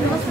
Gracias.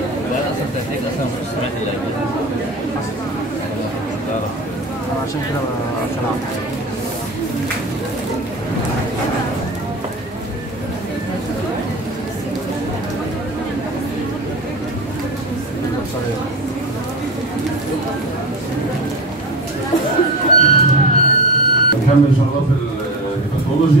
نكمل إن شاء الله في ال hepatology.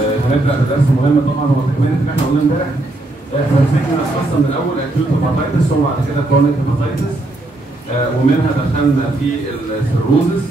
آه، هنبدأ بدرس مهم طبعا. هو تكمله اللي إحنا قلنا امبارح إحنا مسكنا القصة من الأول acute hepatitis ثم بعد كده chronic hepatitis ومنها دخلنا في ال cirrhosis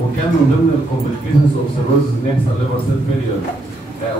وكان من ضمن ال complications of cirrhosis إن يحصل liver cell failure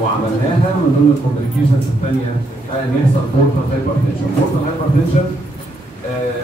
وعملناها. من ضمن ال complications الثانية إن يحصل portal hypertension portal hypertension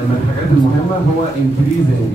من الحاجات المهمة هو increasing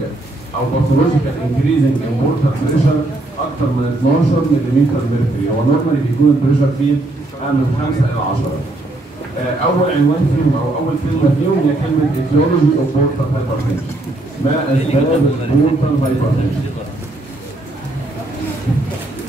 أو pathological increasing in portal pressure أكثر من 12 ملم mercury هو normally بيكون ال pressure فيه من 5 إلى 10 أول عنوان فيهم أو أول كلمة فيهم هي كلمة etiology of portal hypertension ما أسباب ال portal hypertension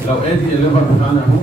لو آدي ال liver بتاعنا أهو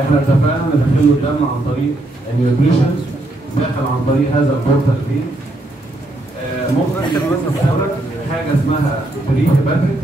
إحنا اتفقنا ندخل له الدم عن طريق ال nutrition داخل عن طريق هذا ال portal vein ممكن يكون السبب حاجة اسمها pre hepatic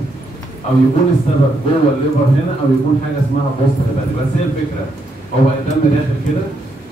أو يكون السبب جوه ال liver هنا أو يكون حاجة اسمها post hepatic بس هي الفكرة هو الدم داخل كده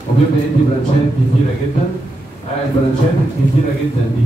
وبيبدأ يدي branch ات كتيرة جدا. آه، ال branch ات الكتيرة جدا دي.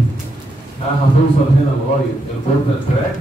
آه، هتوصل هنا لغاية ال portal tract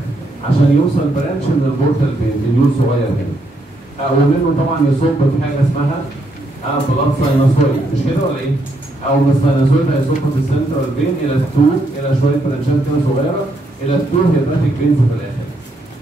عشان يوصل branch من ال portal vein venule صغير هنا. آه، ومنه طبعا يصب في حاجة اسمها آه blood sinusoid مش كده ولا إيه؟ أو من هيصب في ال central vein إلى التو إلى شوية branch ات كده صغيره إلى ال two hepatic veins في الآخر.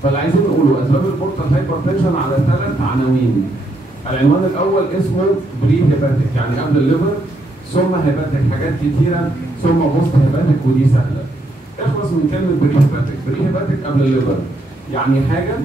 فاللي عايزين نقوله اسباب ال portal hypertension على ثلاث عناوين. العنوان الأول اسمه pre hepatic يعني قبل ال liver ثم hepatic حاجات كتيره ثم post hepatic ودي سهله. اخلص من كلمه pre hepatic، pre hepatic قبل ال liver يعني حاجة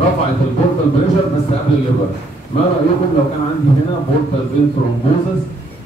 رفعت ال portal pressure بس قبل ال liver. ما رأيكم لو كان عندي هنا portal vein thrombosis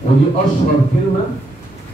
ودي أشهر كلمة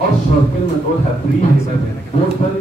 أشهر كلمة تقولها pre portal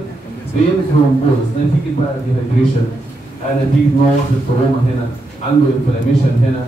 vein thrombosis نتيجة بقى dehydration نتيجة ان هو واخد trauma هنا. عنده inflammation هنا.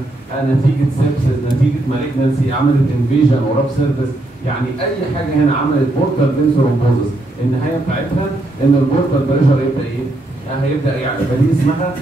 نتيجة sepsis نتيجة malignancy عملت invasion وراب surface يعني أي حاجة هنا عملت portal vein thrombosis النهاية بتاعتها إن ال portal pressure يبدأ إيه؟ آه هيبدأ يعلى فدي اسمها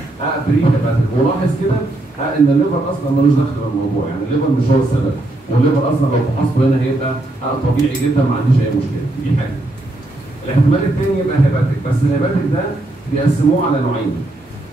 pre hepatic ولاحظ كده آه إن ال liver أصلا ملوش دخل بالموضوع يعني ال liver مش هو السبب. وال liver أصلا لو فحصته هنا هيبقى آه طبيعي جدا ما عنديش أي مشكلة. دي حاجة. الاحتمال الثاني يبقى hepatic بس ال hepatic ده بيقسموه على نوعين.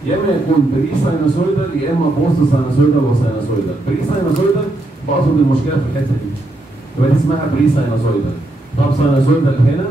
يا إما يكون pre sinusoidal يا إما post sinusoidal و sinusoidal pre sinusoidal بقصد المشكلة في الحتة دي. يبقى دي اسمها pre sinusoidal طب sinusoidal هنا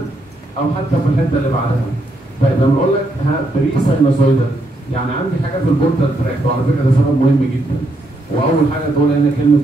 أو حتى في الحتة اللي بعدها. طيب لما أقول لك pre sinusoidal يعني عندي حاجة في ال portal tract وعلى فكرة ده سبب مهم جدا. وأول حاجة تقول هنا كلمة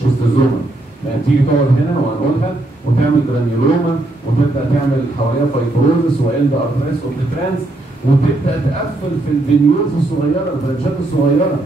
Schistosoma يعني تيجي تقعد هنا وهنقولها وتعمل granuloma وتبدأ تعمل حواليها fibrosis و endarteritis obliterans وتبدأ تقفل في ال venules الصغيرة ال branch ات الصغيرة.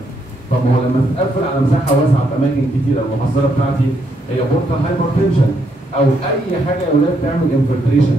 طب ما هو لما تقفل على مساحة واسعة في أماكن كتيرة المحصله بتاعتي هي portal hypertension أو أي حاجة يا أولاد تعمل infiltration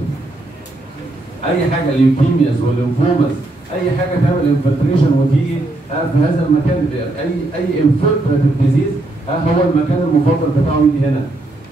أي حاجة leukemias وال lymphomas أي حاجة تعمل infiltration وتيجي آه، في هذا المكان اي أي infiltrative disease هو المكان المفضل بتاعه يجي هنا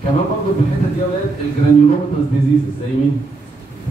كمان برضه في الحتة دي يا أولاد ال granulomatous disease زي مين؟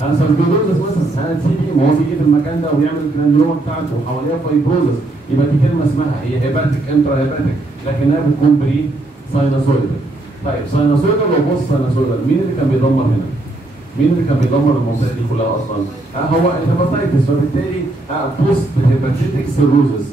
أنا sarcoidosis مثلا أنا TB ما هو بيجي في المكان ده ويعمل ال granuloma بتاعته وحواليها fibrosis يبقى دي كلمة اسمها هي hepatic intra hepatic لكنها بتكون pre sinusoidal طيب sinusoidal و post sinusoidal مين اللي كان بيدمر هنا؟ مين اللي كان بيدمر المنطقة دي كلها أصلا؟ آه هو ال hepatitis فبالتالي post hepatitic cirrhosis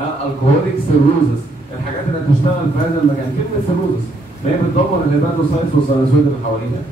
alcoholic cirrhosis الحاجات اللي هتشتغل في هذا المكان كلمة cirrhosis ما هي بتدمر ال hepatocytes وال sinusoid اللي حواليها.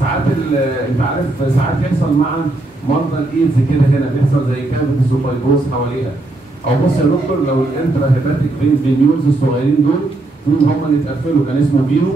ساعات أنت عارف ساعات يحصل مع مرضى الايدز كده هنا بيحصل زي cavities و fibrosis حواليها. أو بص يا دكتور لو ال intra hepatic vein venules الصغيرين دول هم اللي اتقفلوا كان اسمه veno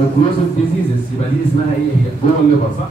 occlusive diseases يبقى دي اسمها إيه؟ هي جوه ال liver صح؟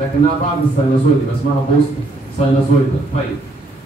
لكنها بعد ال sinusoid يبقى اسمها post sinusoid طيب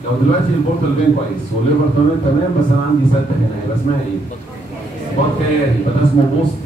لو دلوقتي ال portal vein كويس؟ وال liver تمام تمام بس أنا عندي سده هنا يبقى اسمها إيه؟ كاري يبقى ده اسمه post.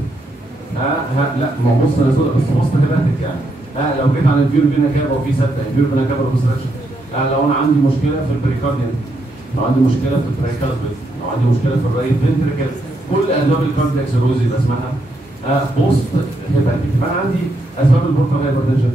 ها ها لا ما هو post sinusoid بس post hepatic يعني. ها لو جيت على ال inferior vena cava وفي سده inferior vena cava obstruction ها لو أنا عندي مشكلة في ال pericardium لو عندي مشكلة في ال tricuspid لو عندي مشكلة في ال right ventricle كل اسباب ال cardiac cirrhosis يبقى اسمها post hepatic. فانا عندي أسباب ال portal hypertension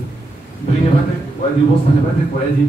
pre hepatic وأدي post hepatic وأدي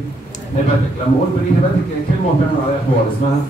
hepatic لما أقول pre hepatic هي كلمة وبتعمل عليها حوار اسمها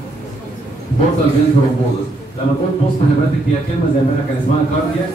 portal vein thrombosis لما تقول post hepatic هي كلمة زي ما كان اسمها cardiac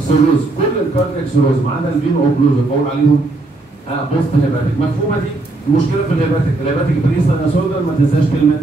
cirrhosis كل ال cardiac cirrhosis ما عدا ال veno occlusive بقول عليهم آه post hepatic مفهومة دي؟ المشكلة في ال hepatic ال hepatic pre sinusoidal ما تنساش كلمة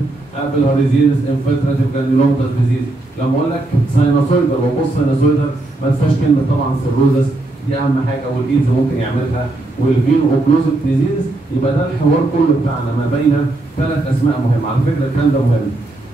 bilharziasis infiltrative granulomatous disease لما أقول لك sinusoidal و post sinusoidal ما تنساش كلمة طبعا cirrhosis دي أهم حاجة والإيدز ممكن يعملها وال veno occlusive disease يبقى ده الحوار كله بتاعنا ما بين ثلاث أسماء مهمة. على فكرة الكلام ده مهم.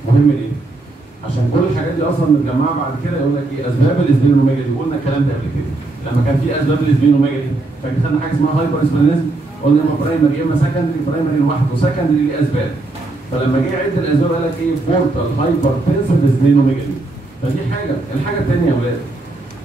مهم ليه؟ عشان كل الحاجات دي أصلا متجمعة بعد كده يقول لك إيه؟ أسباب ال splenomegaly قلنا الكلام ده قبل كده. لما كان في أسباب ال splenomegaly فاكر خدنا حاجة اسمها hypersplenism قلنا primary يا إما secondary primary لوحده secondary ليه اسباب فلما جه يعد الاسباب قال لك إيه؟ portal hypertensive splenomegaly فدي حاجة. الحاجة الثانية يا ولاد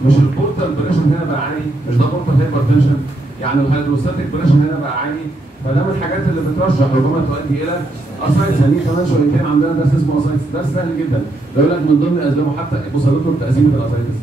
مش ال portal pressure هنا بقى عالي مش ده portal hypertension. يعني ال hydrostatic pressure هنا بقى عالي. فده من الحاجات اللي بترشح ربما تؤدي إلى ascites يعني كمان شويتين عندنا درس اسمه ascites درس سهل جدا. يقول لك من ضمن أسبابه حتى دكتور تقسيمة ال ascites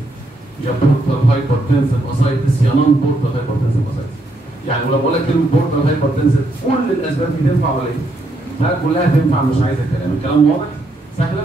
يا portal hypertensive ascites يا non portal hypertensive ascites يعني ولو بقول لك كلمة portal hypertensive كل الأسباب دي تنفع ولا إيه؟ لا كلها تنفع مش عايزة كلام. الكلام واضح؟ سهلة؟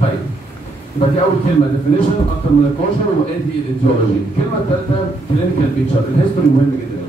طيب. يبقى دي أول كلمة definition أكتر من الكوشر وادي ال etiology الكلمة الثالثه clinical picture ال history مهم جدا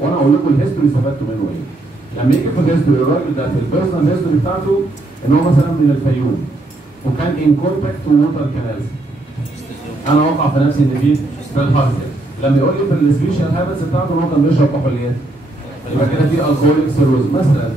وأنا أقول لكم ال history استفدتوا منه إيه. لما يجي في ال history الراجل ده في ال personal history بتاعته إن هو مثلا من الفيوم وكان in contact water canals أنا واقع في نفسي إن في بلهارزيا لما يقول لي في ال special habits بتاعته إن هو كان بيشرب كحوليات. يبقى كده في alcoholic cirrhosis مثلا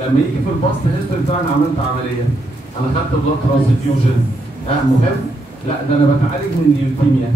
لما يجي في ال past history بتاعنا عملت عملية. أنا خدت blood transfusion آه مهم. لا ده أنا بتعالج من الليوكيميا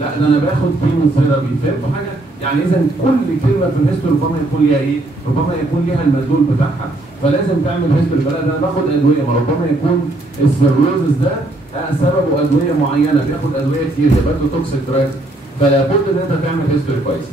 لا ده أنا باخد chemotherapy. فهمتوا حاجة؟ يعني إذا كل كلمة في ال history ربما يكون ليها إيه؟ ربما يكون ليها المدلول بتاعها. فلازم تعمل history. ده أنا باخد أدوية. ما ربما يكون ال cirrhosis ده آه سببه أدوية معينة. بياخد أدوية كتير. يبقى له toxic drugs فلا بد إن أنت تعمل history كويس.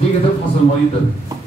تيجي تفحص المريض ده.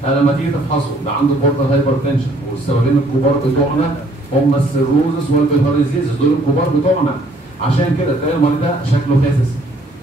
لما تيجي تفحصه ده عنده portal hypertension والسببين الكبار بتوعنا هم ال cirrhosis وال bilharziasis دول الكبار بتوعنا. عشان كده تلاقي المريض ده شكله خاسس.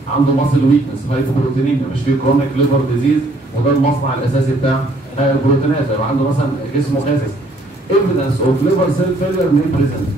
عنده muscle weakness hypoproteinemia مش فيه chronic liver disease وده المصنع الأساسي بتاع البروتينات يبقى عنده مثلا جسمه خاسس. evidence of liver cell failure may present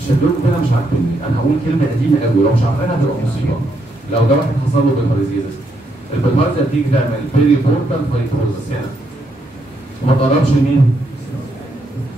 شكلكم كده مش عارفيني. أنا هقول كلمة قديمة قوي. لو مش عارفينها هتبقى مصيبة. لو ده واحد حصل له bilharziasis البلهارزيا تيجي تعمل periportal fibrosis هنا ما ضربش مين؟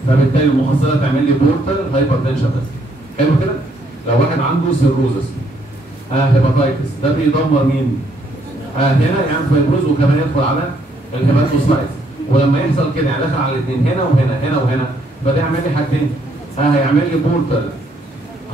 فبالتالي المحصله تعمل لي portal hypertension بس حلو كده؟ لو واحد عنده cirrhosis ها hepatitis ده بيدمر مين؟ ها هنا يعني fibrosis وكمان يدخل على ال hepatocytes ولما يحصل كده يعني داخل على الاثنين هنا وهنا هنا وهنا فده يعمل لي حاجتين ها هيعمل لي portal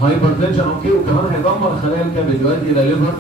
hypertension okay وكمان هيدمر خلايا الكبد يؤدي إلى liver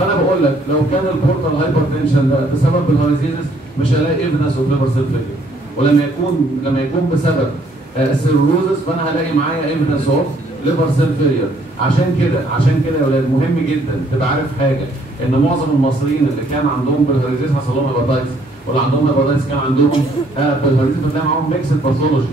فأنا بقول لك لو كان ال portal hypertension ده بسبب bilharziasis مش هلاقي evidence of liver cell failure ولما يكون لما يكون بسبب ال cirrhosis فأنا هلاقي معايا evidence of liver cell failure عشان كده عشان كده يا ولاد مهم جدا تبقى عارف حاجة إن معظم المصريين اللي كان عندهم bilharziasis حصل لهم hepatitis واللي عندهم hepatitis كان عندهم آه bilharziasis بتلاقي معاهم mixed pathology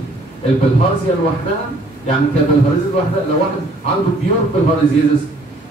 البلهارزيا لوحدها يعني كبلهارزيا لوحدها لو واحد عنده pure bilharziasis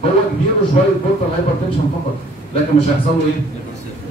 هو كبير شوية portal hypertension فقط لكن مش هيحصل له إيه؟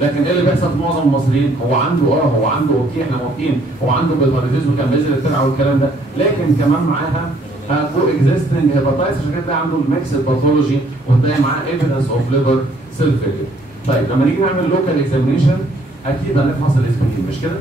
لكن إيه اللي بيحصل في معظم المصريين؟ هو عنده آه هو عنده okay إحنا موافقين هو عنده bilharziasis وكان بينزل الترعه والكلام ده لكن كمان معاها co-existing hepatitis عشان كده عنده ال mixed pathology وتلاقي معاه evidence of liver cell failure. طيب لما نيجي نعمل local examination أكيد هنفحص ال spleen مش كده؟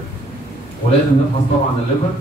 ولازم نفحص طبعا ال liver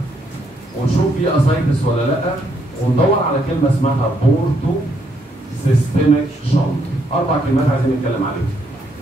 ونشوف فيه ascites ولا لأ وندور على كلمة اسمها بورتو systemic shunt أربع كلمات عايزين نتكلم عليهم.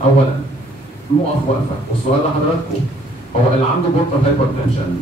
اولا نقف وقفه والسؤال لحضراتكم هو اللي عنده portal hypertension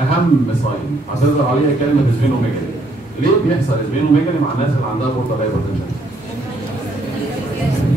أهم sign هتظهر عليها كلمة splenomegaly ليه بيحصل splenomegaly مع الناس اللي عندها portal hypertension؟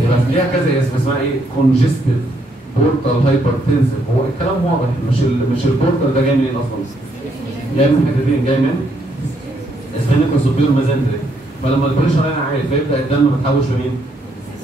يبقى ليها كذا اسم اسمها إيه؟ congestive portal hypertensive. هو الكلام واضح. مش ال مش ال portal ده جاي منين أصلا؟ جاي من حتتين. جاي من؟ اسفينيك وسوبير ميزنتريك فلما البريشر هنا عالي فيبدا الدم متحوش لمين؟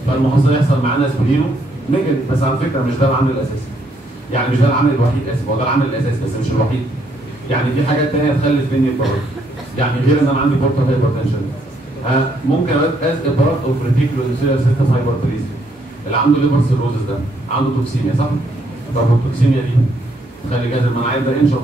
فالمحصل يحصل معانا سبرينو نيجاتيف بس على فكرة مش ده العامل الأساسي. يعني مش ده العامل الوحيد آسف هو ده العامل الأساسي بس مش الوحيد. يعني في حاجات ثانية تخلف مني البارت يعني غير إن أنا عندي بورتال هايبرتنشن ها ممكن از بارت اوف ريتيكولو انسيلر سيستم هايبرتريزيا اللي عنده ليفر سيروزس ده عنده توكسيميا صح؟ طب التوكسيميا دي تخلي جهاز المناعي ده ينشط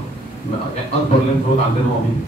أكبر lymph node عندنا هو مين؟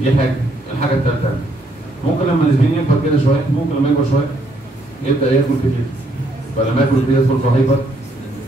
دي حاجة الحاجة الثالثه ممكن لما ال spleen يكبر كده شوية ممكن لما يكبر شوية يبدأ ياكل كتير. فلما ياكل كتير يدخل في hyper.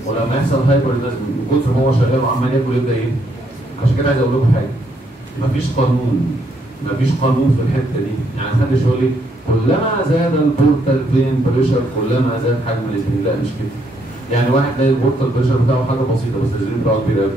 ولما يحصل hypersplenism من كتر ما هو شغال وعمال ياكل يبدأ إيه؟ عشان كده عايز أقول لكم حاجة. مفيش قانون مفيش قانون في الحتة دي. يعني محدش يقول لي كلما زاد ال portal vein pressure كلما زاد حجم ال spleen لا مش كده. يعني واحد تلاقي ال portal pressure بتاعه حاجة بسيطة بس ال spleen بتاعه كبير قوي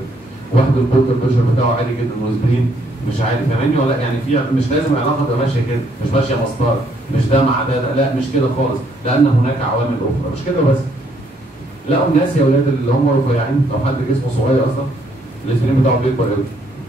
واحد ال portal pressure بتاعه عالي جدا وال spleen مش عالي فاهمني ولا يعني في مش لازم العلاقة تبقى ماشية كده مش ماشية مسطرة مش ده مع ده, ده لا مش كده خالص لأن هناك عوامل أخرى مش كده بس. لقوا الناس يا أولاد اللي هم رفيعين لو حد جسمه صغير أصلا ال spleen بتاعه بيكبر قوي.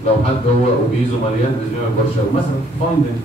لو حد هو obese ومليان ال spleen ما بيكبرش قوي مثلا finding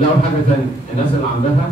لقوا حاجة ثانية الناس اللي عندها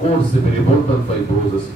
coarse periportal fibrosis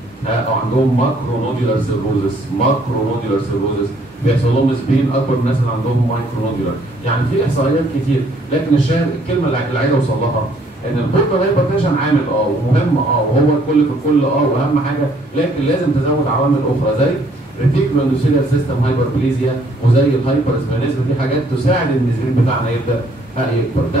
أو عندهم macronodular cirrhosis macronodular cirrhosis بيحصل لهم spleen اكبر من الناس اللي عندهم micronodular يعني في إحصائيات كتير لكن الشاهد الكلمة اللي عايز اوصل لها إن ال portal hypertension عامل آه ومهم آه وهو الكل في الكل آه وأهم حاجة لكن لازم تزود عوامل أخرى زي reticuloendothelial system hyperplasia وزي ال hypersplenism دي حاجات تساعد ان ال spleen بتاعنا يبدأ يكبر. ده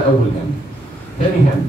أول هم تاني هم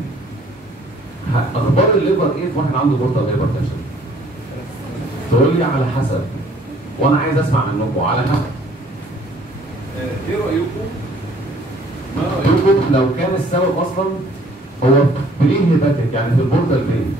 أخبار ال liver إيه؟ في واحد عنده portal hypertension تقول لي على حسب. وأنا عايز اسمع منكم على حسب إيه رأيكم؟ ما رأيكم؟ لو كان السبب أصلا هو prehepatic يعني في ال portal vein.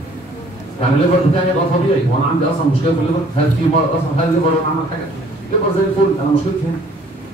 يعني ال liver بتاعي يبقى طبيعي وأنا عندي أصلا مشكلة في ال liver. هل في مرض أصلا هل ال liver عمل حاجة؟ ال liver زي الفل. أنا مشكلتي هنا.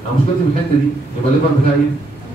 أنا مشكلتي في الحتة دي. يبقى ال liver بتاعي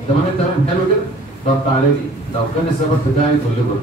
تمام تمام. حلو كده؟ طب تعالى لي. لو كان السبب بتاعي في ال liver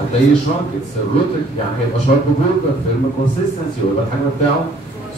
هتلاقيه shrunken cirrhotic يعني هيبقى sharp border firm consistency ويبقى الحجم بتاعه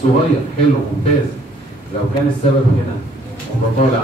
صغير حلو ممتاز. لو كان السبب هنا وهو طالع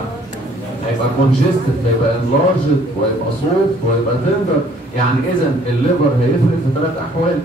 هيبقى congested هيبقى enlarged وهيبقى soft وهيبقى tender يعني إذا ال liver هيفرق في ثلاث أحوال.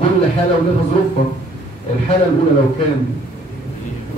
كل حالة ولها ظروفها. الحالة الأولى لو كان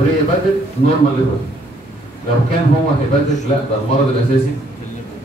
pre-hepatic normal liver لو كان هو hepatic لا ده المرض الأساسي.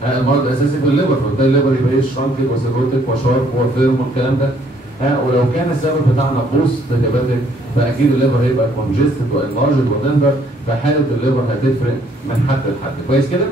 المرض الأساسي في ال liver. فبالتالي ال liver يبقى إيه؟ shrunken و cirrhotic و sharp و firm والكلام ده. ها ولو كان السبب بتاعنا post-hepatic فأكيد ال liver هيبقى congested و enlarged و tender فحالة ال liver هتفرق من حد لحد. كويس كده؟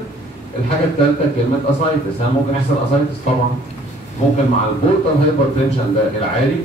الحاجة الثالثه كلمة ascites ها ممكن يحصل ascites طبعا. ممكن مع ال portal hypertension ده العالي.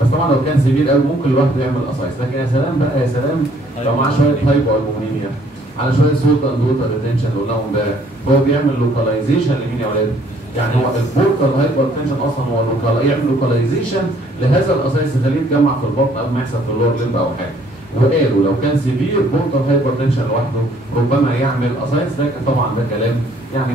بس طبعا لو كان severe قوي ممكن الواحد يعمل ascites لكن يا سلام بقى يا سلام لو معاه شوية hypoalbuminemia على شوية salt and water retention اللي قلناهم امبارح هو بيعمل localization لمين يا ولاد؟ يعني هو ال portal hypertension أصلا هو local يعمل localization لهذا ال ascites يخليه يتجمع في البطن قبل ما يحصل في ال lower limb أو حاجة. وقالوا لو كان severe portal hypertension لوحده ربما يعمل أسايس. لكن طبعا ده كلام يعني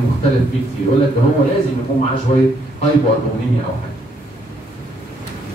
مختلف فيه كتير. يقول لك هو لازم يكون معاه شوية hypoalbuminemia أو حاجة.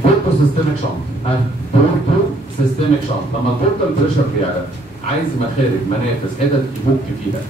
porto-systemic shunt ها porto-systemic shunt لما ال portal pressure بيعلى عايز مخارج منافذ حتت يفك فيها.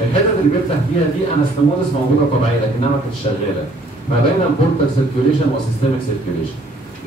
الحتت اللي بيفتح فيها دي anastomosis موجودة طبيعية لكنها ما كانتش شغالة. ما بين ال portal circulation وال systemic circulation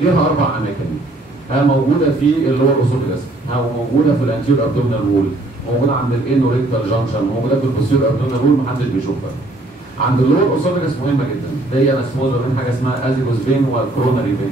ليها أربع أماكن. موجودة في ال esophagus ها وموجوده في ال anterior abdominal wall موجودة عند ال anorectal junction موجودة في ال posterior abdominal wall محدش بيشوفها. عند ال lower esophagus مهمة جدا. دي anastomosis بين حاجة اسمها azygos vein وال coronary vein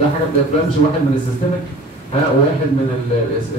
ده حاجة branch واحد من ال systemic ها واحد من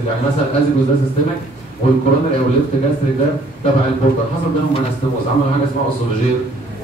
يعني مثلا azygos ده systemic وال coronary أو ال left gastric ده تبع ال portal حصل بينهم anastomosis عملوا حاجة اسمها esophageal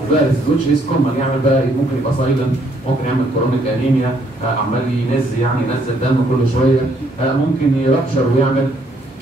varices which is common يعمل بقى ممكن يبقى silent ممكن يعمل chronic anemia آه، عمال ينز يعني ينزل دم كل شوية. آه، ممكن يرابشر ويعمل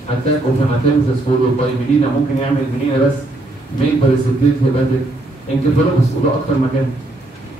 اتاك اوف باي ميلينا ممكن يعمل ميلينا بس. ميل بريسبتيت هيباتيك انكفالوبس وده أكتر مكان.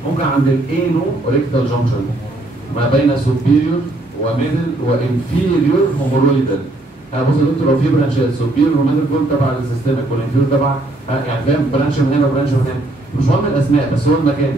ممكن عند الانو ريكتال جانكشن ما بين سوبيريور وميدل وانفيريور هومورويدال بص يا دكتور لو في برانشات سوبيريور وميدل كل تبع السيستمك والانفيريور تبع آه يعني فاهم برانش من هنا وبرانش من هنا. مش مهم الأسماء بس هو المكان.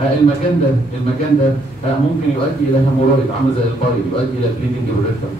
آه المكان ده المكان ده آه ممكن يؤدي إلى هيمورويد عامل زي البايل يؤدي إلى بليدنج بريكتم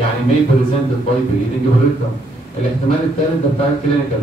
يعني may presented by bleeding بريكتم الاحتمال الثالث ده بتاع الكلينيكال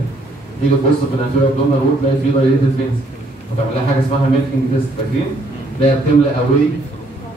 تيجي تبص في الأنفيريور ابدومينال وول تلاقي فيه دايليتد فينز وتعمل لها حاجة اسمها ميلكينج تيست فاكرين؟ ده بتملى اواي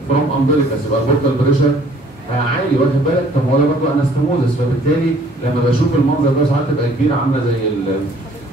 فروم امبليكس يبقى البورتال بريشر عالي واخد بالك طب ده برضه انستموزس فبالتالي لما بشوف المنظر ده ساعات تبقى كبيرة عاملة زي ال-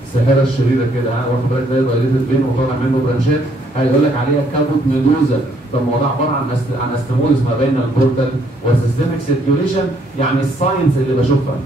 الساحرة الشريرة كده واخد بالك؟ تلاقي دايليتد فين وطالع منه برانشات. هيقول لك عليها caput medusae. طب ما هو ده عبارة عن عن anastomosis ما بين ال portal وال systemic circulation يعني ال signs اللي بشوفها.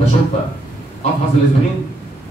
بشوفها. أفحص ال spleen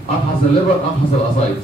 أفحص ال liver أفحص ال ascites.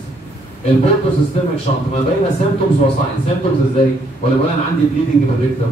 ال porto-systemic shunt ما بين symptoms و signs symptoms إزاي؟ ولا بقول أنا عندي bleeding per rectum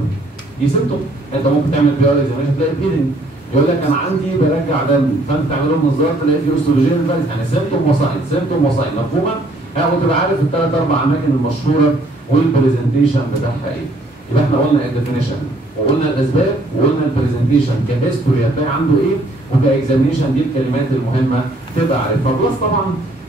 دي symptom انت ممكن تعمل PR examination تلاقي bleeding يقول لك أنا عندي برجع دم. فانت تعمل له منظار تلاقي فيه استروجين يعني symptom و sign symptom و sign مفهومة؟ ها وتبقى عارف الثلاث أربع اماكن المشهورة وال presentation بتاعها إيه. يبقى إحنا قلنا ال definition وقلنا الأسباب وقلنا ال presentation ك history هتلاقي عنده إيه؟ وك examination دي الكلمات المهمة تبقى عارفها. plus طبعا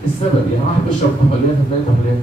السبب. يعني واحد بيشرب كحوليات هتلاقي كحوليات.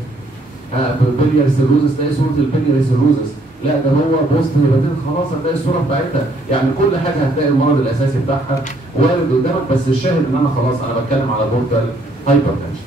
آه cirrhosis تلاقي صورة ال biliary cirrhosis لا ده هو post-hepatic خلاص هتلاقي الصورة بتاعتها يعني كل حاجة هتلاقي المرض الأساسي بتاعها وارد قدامك بس الشاهد إن أنا خلاص أنا بتكلم على portal hypertension.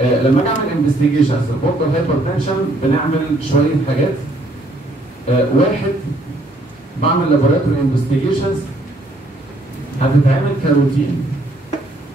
آه لما اعمل investigations ال portal hypertension بنعمل شوية حاجات. آه واحد بعمل laboratory investigations هتتعمل كروتين.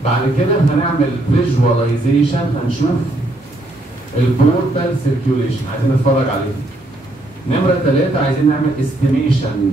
بعد كده هنعمل visualization هنشوف ال portal circulation عايزين نتفرج عليه. نمرة ثلاثة عايزين نعمل estimation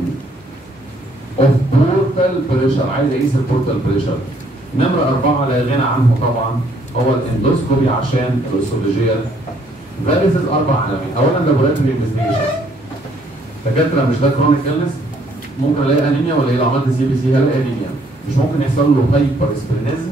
of portal pressure عايز اقيس ال portal pressure نمرة أربعة لا غنى عنه طبعا. هو ال endoscopy عشان ال esophageal varices أربع عناوين أولا laboratory investigation دكاترة مش ده chronic illness ممكن ألاقي انيميا ولا لو عملت CBC هلاقي انيميا مش ممكن يحصل له hypersplenism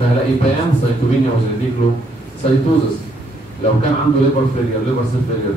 فهلاقي pancytopenia with reticulocytosis لو كان عنده liver failure liver cell failure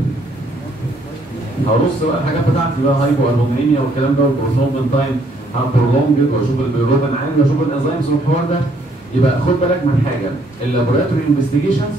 هرص بقى الحاجات بتاعتي بقى hypoalbuminemia والكلام ده وال prothrombin time prolonged واشوف البيروبين عالي واشوف ال enzymes والحوار ده. يبقى خد بالك من حاجة ال laboratory investigations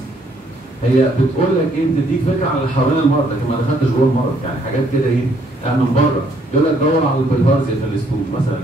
هي بتقول لك إيه؟ بتديك فكرة عن اللي حوالين المرض لكن ما دخلتش جوه المرض يعني حاجات كده إيه؟ من بره. يقول لك دور على البيلهارزيا في ال stool مثلا.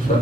مش فاهم.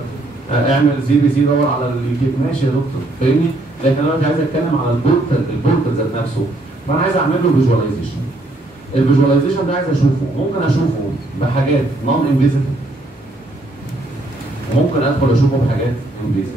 آه اعمل CBC دور على الكيك ماشي يا دكتور. فاهمني؟ لكن أنا دلوقتي عايز أتكلم على ال portal ال portal ذات نفسه. فأنا عايز أعمل له visualization ال visualization ده عايز اشوفه ممكن أشوفه بحاجات non-invasive وممكن أدخل أشوفه بحاجات invasive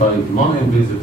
طيب non-invasive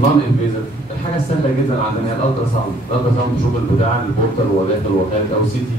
non-invasive الحاجة السهلة جدا عندنا هي ال ultrasound ال ultrasound تشوف البتاع ال portal وهو داخل وخارج أو CT.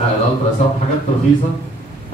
آه ال ultrasound حاجات رخيصة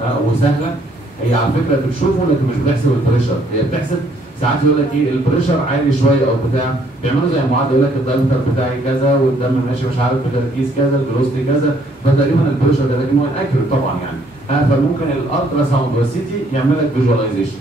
آه وسهلة. هي على فكرة بتشوفه لكن مش بتحسب ال pressure هي بتحسب ساعات يقول لك إيه ال pressure عالي شوية أو بتاع. بيعملوا زي معادله يقول لك ال diameter بتاعي كذا والدم ماشي مش عارف بتركيز كذا ال velocity كذا. فتقريبا ال pressure ده لكن هو inaccurate طبعا يعني. آه فممكن ال ultrasound وال CT يعمل لك visualization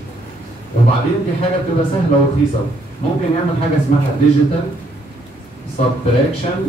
وبعدين دي حاجة بتبقى سهلة ورخيصة. ممكن يعمل حاجة اسمها digital subtraction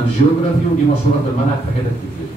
angiography ودي مشهورة في المنهج في حتت كتير.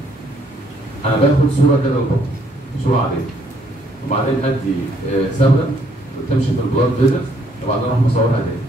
أنا باخد صورة كده للبطن صورة عاديه وبعدين أدي آه، صبغه تمشي في ال blood vessels وبعدين أروح مصورها تاني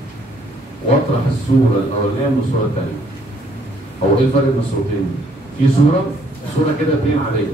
وأطرح الصورة الأولانية من الصورة الثانية هو إيه الفرق بين الصورتين؟ في صورة صورة كده plain عاديه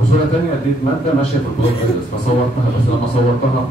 وصورة ثانية اديت مادة ماشية في ال blood vessels فصورتها بس لما صورتها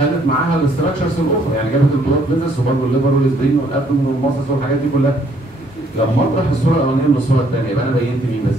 خدت معاها ال structures الأخرى يعني جابت ال blood vessels وبرضه الليفر والسبرين والابدومين والمصص والحاجات دي كلها لما أطرح الصورة الأولانية من الصورة الثانية يبقى أنا بينت مين بس؟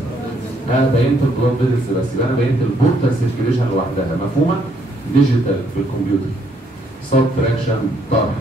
ها بينت ال blood vessels بس يبقى أنا بينت ال portal circulation لوحدها مفهومة؟ digital في الكمبيوتر. subtraction طرح.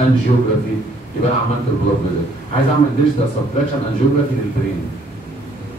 angiography يبقى أنا عملت ال blood vessels عايز أعمل digital subtraction angiography لل brain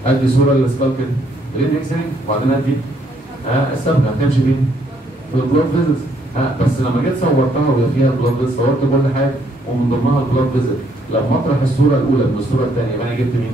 أدي صورة لل skull كده. brain X-ray وبعدين أدي. ها الصبغه هتمشي فين؟ في ال blood vessels ها بس لما جيت صورتها وهي فيها ال blood vessels صورت كل حاجة. ومن ضمنها ال blood vessels لما أطرح الصورة الأولى من الصورة الثانية يبقى أنا جبت مين؟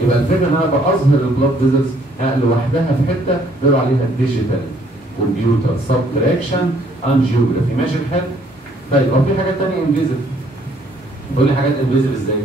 يبقى الفكرة إن أنا بظهر ال blood vessels لوحدها في حتة بيقولوا عليها digital كمبيوتر subtraction angiography ماشي الحال؟ طيب هو في حاجات ثانية invasive تقول لي حاجات invasive إزاي؟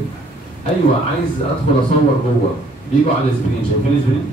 أيوه عايز أدخل أصور جوه. بيجوا على ال spleen شايفين ال spleen؟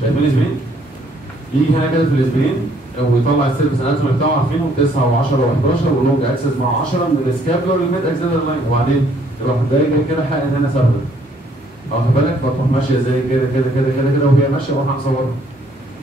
شايفين ال spleen؟ يجي هنا كده في ال spleen ويطلع ال surface anatomy بتاعه عارفينه؟ 9 و10 و11 وال long axis مع 10 من ال scapular لل mid axillary line وبعدين يروح جاي كده حقن هنا صبغة واخد بالك؟ فتروح ماشية زي كده كده كده كده كده وهي ماشية وأروح أصورها.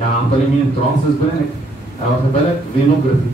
يعني عن طريق مين؟ trans-splenic واخد بالك؟ venography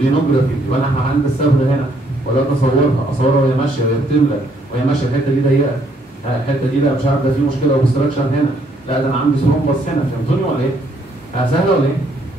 venography يبقى أنا عند الصبغه هنا ولا اصورها أصورها وهي ماشية وهي بتملى وهي ماشية الحتة دي ضيقة. الحتة دي لا مش عارف ده في مشكلة obstruction هنا. لا ده أنا عندي thrombus هنا. فهمتوني ولا إيه؟ آه سهلة ولا إيه؟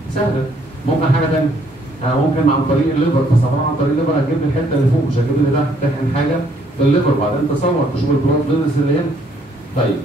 سهلة. ممكن حاجة ثانية آه ممكن عن طريق ال liver. بس عن طريق ال liver هتجيب لي الحتة اللي فوق مش هتجيب لي تحت. تحقن حاجة في ال liver. وبعدين تصور تشوف ال blood vessels اللي هنا. طيب.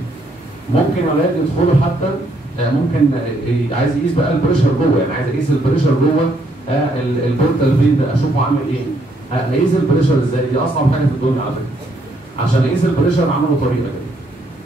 ممكن أولاد يدخلوا حتى ممكن آه عايز يقيس بقى ال pressure جوه. يعني عايز أقيس ال pressure جوه آه ال portal vein ده أشوفه عامل إيه. أقيس ال pressure إزاي؟ دي أصعب حاجة في الدنيا على فكرة. عشان أقيس ال pressure عملوا طريقه كده.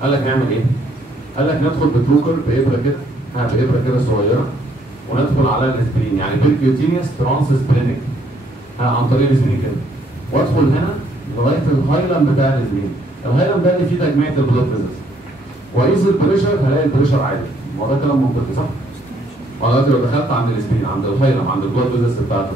قال لك نعمل إيه؟ قال لك ندخل ب trocar بإبرة كده بإبرة كده صغيرة وندخل على ال spleen. يعني percutaneous trans-splenic عن طريق ال spleen كده. وأدخل هنا لغاية الهايلاند بتاع ال spleen. الهايلاند ده اللي فيه تجميع ال blood vessels وأقيس ال pressure هلاقي ال pressure عالي هو ده كلام منطقي صح؟ ودلوقتي لو دخلت عند ال spleen عند الهايلاند عند ال blood vessels بتاعته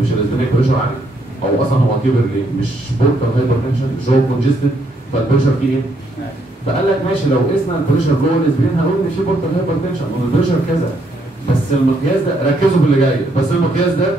مش ال spleen pressure عالي أو أصلا هو كبر ليه؟ مش portal hypertension مش هو congested فال pressure فيه إيه؟ فقال لك ماشي لو قسنا ال pressure جوه ال spleen هنقول إن في portal hypertension وال pressure كذا بس المقياس ده ركزوا في اللي جاي بس المقياس ده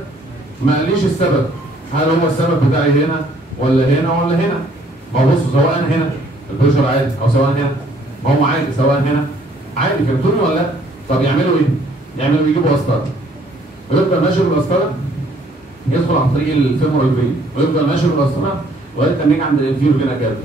ما قاليش السبب هل هو السبب بتاعي هنا ولا هنا ولا هنا ما هو بصوا سواء هنا ال pressure عالي أو سواء هنا ما هو عالي سواء هنا عالي فهمتوني ولا لا؟ طب يعملوا إيه؟ يعملوا يجيبوا قسطره ويفضل ماشي بالقسطره يدخل عن طريق ال femoral vein؟ ويفضل ماشي بالقسطره لغايه لما يجي عند ال inferior vena cava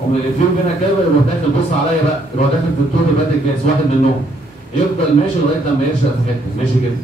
ومن ال inferior vena cava يروح داخل بص عليا بقى يروح داخل في ال two hepatic veins واحد منهم. يفضل ماشي لغاية لما يرشق في حتة. ماشي كده.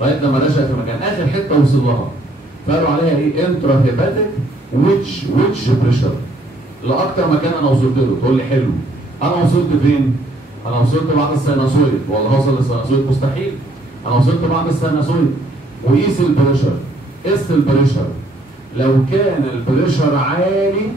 لغاية لما رشق في مكان. آخر حتة وصل لها. فقالوا عليها إيه؟ intrahepatic wedge wedge pressure لأكتر مكان أنا وصلت له. تقول لي حلو. أنا وصلت فين؟ أنا وصلت بعد ال sinusoid والله هوصل لل sinusoid مستحيل. أنا وصلت بعد ال sinusoid وقيس ال pressure. قيس ال pressure. لو كان ال pressure عالي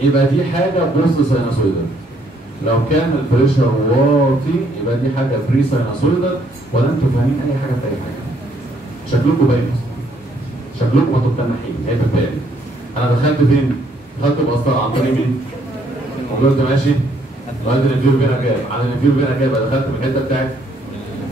يبقى دي حاجة post-sinusoidal لو كان ال pressure واطي يبقى دي حاجة pre-sinusoidal ولا أنتوا فاهمين أي حاجة في أي حاجة. شكلكم باين. شكلكم أنتوا متنحين هي بالي أنا دخلت فين؟ دخلت بقسطره عن طريق مين؟ وقلت ماشي. لغايه ال inferior vena cava؟ على ال inferior vena cava؟ دخلت من الحتة بتاعت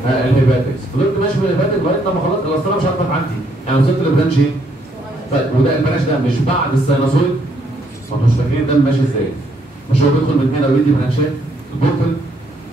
ال hepatics فضلت ماشي من ال hepatic لغاية لما خلاص القسطره مش عارفه تعدي يعني وصلت ل branch إيه؟ طيب وده ال branch ده مش بعد ال sinusoid ما مش فاكرين ده ماشي إزاي؟ مش هو بيدخل من هنا ويدي branchات ال portal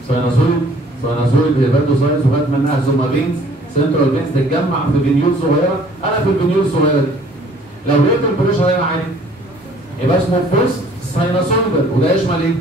sinusoid sinusoid hepatocytes لغايه منها ثم veins central veins تتجمع في venule صغيرة أنا في ال venule الصغيرة دي لو لقيت ال pressure هنا عالي يبقى اسمه post-sinusoidal وده يشمل إيه؟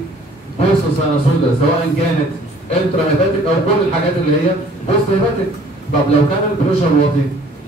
post-sinusoidal سواء كانت intrahepatic أو كل الحاجات اللي هي post-hepatic طب لو كان ال pressure واطي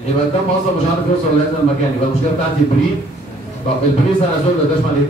يبقى الدم أصلا مش عارف يوصل لهذا المكان يبقى المشكلة بتاعتي pre. طب ال presinusoidal ده يشمل إيه؟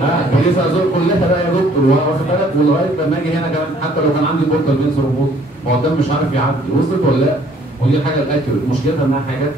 ها presinusoidal كلها بقى يا دكتور واخد بالك؟ ولغاية لما أجي هنا كمان حتى لو كان عندي portal vein thrombosis ما هو الدم مش عارف يعدي. وصلت ولا لأ؟ ودي الحاجة ال accurate مشكلتها إنها حاجات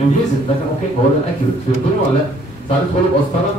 invasive لكن okay هو ده ال accurate فهمتوني ولا لأ؟ ساعات يدخلوا بقسطره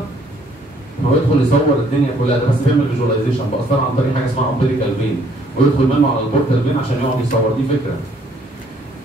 هو يدخل يصور الدنيا كلها. ده بس بيعمل visualization بقسطره عن طريق حاجة اسمها umbilical vein ويدخل منه على ال portal vein عشان يقعد يصور. دي فكرة.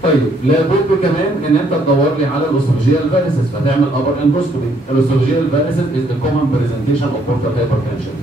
طيب لابد كمان إن أنت تدور لي على ال esophageal varices فتعمل upper endoscopy ال esophageal varices is the common presentation of portal hypertension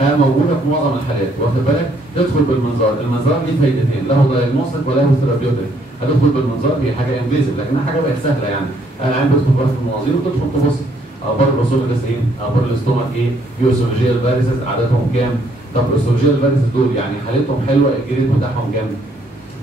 ها موجودة في معظم الحالات. واخد بالك؟ تدخل بالمنظار. المنظار ليه فايدتين؟ له diagnostic وله therapeutic هتدخل بالمنظار هي حاجة invasive لكنها حاجة بقت سهلة يعني. أنا عم بدخل بقى في المناظير وتدخل تبص. أخبار ال esophagus إيه؟ أخبار ال stomach إيه؟ في esophageal varices عددهم كام؟ طب ال esophageal varices دول يعني حالتهم حلوة ال grade بتاعهم كام؟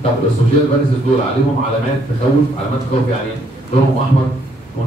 طب ال esophageal varices دول عليهم علامات تخوف علامات تخوف يعني؟ لونهم أحمر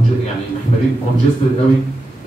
يعني محمرين congested قوي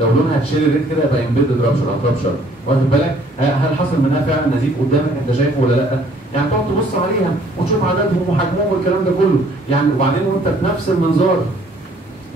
لو لونها cherry red كده يبقى impending rupture أو rupture واخد بالك هل حصل منها فعلا نزيف قدامك أنت شايفه ولا لأ؟ يعني تقعد تبص عليها وتشوف عددهم وحجمهم والكلام ده كله يعني وبعدين وأنت في نفس المنظار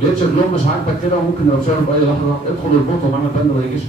لقيت شكلهم مش عاجبك كده وممكن ي rupture وا في اي لحظة ادخل اربطه واعمل band ligation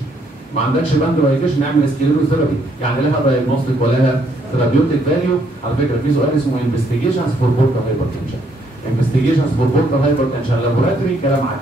ما عندكش band ligation نعمل sclerotherapy يعني لها diagnostic ولها therapeutic value على فكرة في سؤال اسمه investigations for portal hypertension investigations for portal hypertension laboratory كلام عك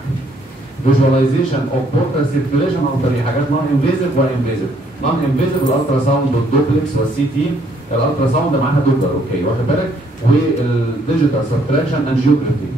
visualization of portal circulation عن طريق حاجات non invasive و invasive non invasive ال ultrasound وال duplex وال CT ال ultrasound معاها Doppler okay واخد بالك؟ وال digital subtraction angiography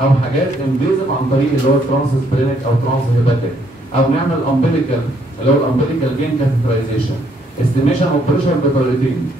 أو حاجات invasive عن طريق اللي هو transsplenic أو transhepatic أو نعمل umbilical اللي هو ال umbilical vein catheterization estimation of pressure بطريقتين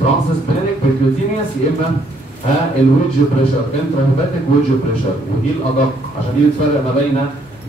transsplenic percutaneous يا إما ها ال wedge pressure intrahepatic wedge pressure ودي الأدق؟ عشان دي بتفرق ما بين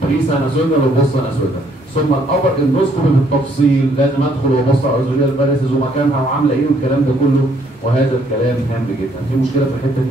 presinusoidal و postsinusoidal ثم ال upper endoscopy بالتفصيل لازم أدخل وأبص على ال esophageal varices ومكانها وعاملة إيه والكلام ده كله. وهذا الكلام هام جدا. في مشكلة في الحتة دي؟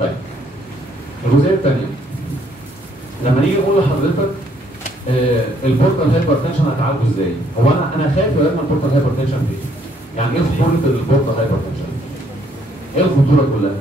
طيب. الجزئيه الثانية لما نيجي نقول لحضرتك آه ال portal hypertension هتعالجه إزاي؟ هو أنا أنا خايف لما ال portal hypertension فيه يعني إيه خطورة ال portal hypertension؟ إيه الخطورة كلها؟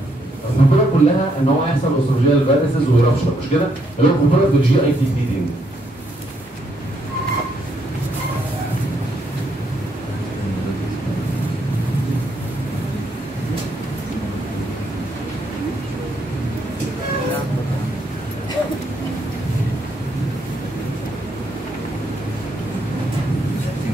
الخطورة كلها إن هو يحصل اسروجيال فيروسز ويرابشر مش كده؟ اللي هو الخطورة في ال GIT bleeding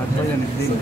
هتبين الدنيا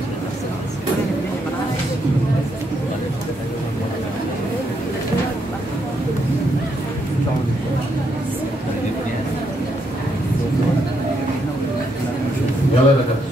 يلا يا دكاتره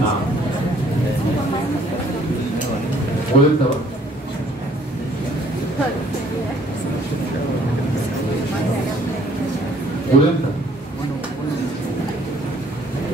نعم قول انت بقى قول انت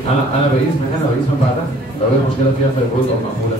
أنا أنا بقيس من هنا بقيس من بعدها لو هي المشكلة فيها فيبروز أو مقبوله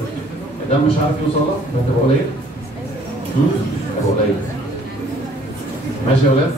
الدم مش عارف يوصل لك ده تبقى قليل هم؟ تبقى قليل ماشي يا ولاد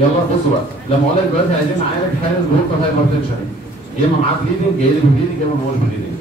يلا بصوا بقى لما أقول لك دلوقتي حاله ال portal hypertension يا إما معاه bleeding جاي لي bleeding يا إما معهوش bleeding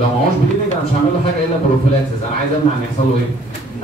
لو معهوش بليدنج أنا مش هعمل له حاجة إلا prophylaxis أنا عايز أمنع إن يحصل له إيه؟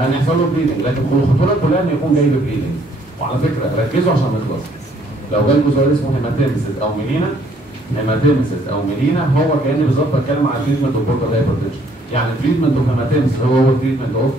إن يحصل له bleeding لكن الخطورة كلها ان يكون جاي bleeding وعلى فكرة ركزوا عشان نخلص لو جالكوا سؤال اسمه hematemesis أو melena hematemesis أو melena هو كأني بالظبط بتكلم على treatment of portal hypertension يعني treatment of hematemesis هو هو treatment of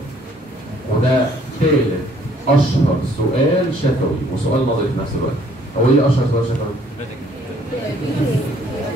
وده ثالث أشهر سؤال شفوي وسؤال نظري في نفس الوقت. هو إيه أشهر سؤال شفوي؟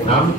نعم.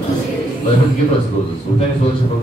diabetic ketoacidosis وثاني سؤال؟ شفوي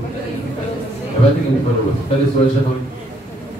hepatic encephalopathy ثالث سؤال شفوي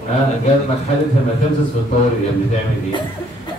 ها جالك حالة hematemesis في الطوارئ يا ابني تعمل إيه؟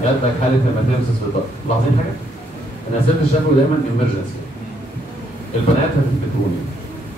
جالك حالة hematemesis في الطوارئ لاحظين حاجة؟ أنا اسئله الشفوي دايما emergency البنات هتثبتوني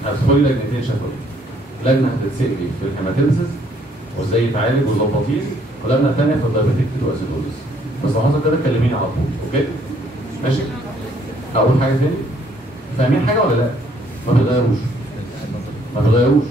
هتدخلي لجنتين شفوي لجنة هتتسال لي في ال hematemesis وإزاي يتعالج وظبطيه ولجنة ثانية في ال diabetic ketoacidosis بس لو حصل كده كلميني على طول okay؟ ماشي؟ أقول حاجة تاني؟ فاهمين حاجة ولا لا؟ ما بيغيروش ما بيغيروش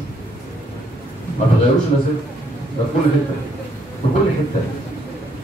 ما بيغيروش الاسئله ده في كل حتة في كل حتة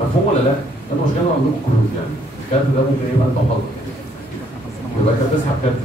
مفهوم ولا لا؟ أنتوا مش كانوا عندكم كروت يعني الكارت ده ممكن يبقى أنت وحظك يبقى انت بتسحب كارت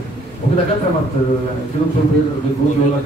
وفي دكاتره ما ت... يعني في دكتور بيقول يقول لك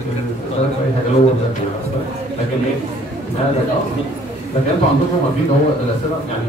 في أي حاجة جوه ده لكن إيه؟ لا آه لكن أنتوا عندكم أكيد هو الأسئلة يعني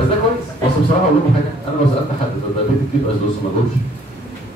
بس ده كويس. بس بصراحة أقول لكم حاجة أنا لو سألت حد في الدايبيتك كيتو اسدوس ما جاوبش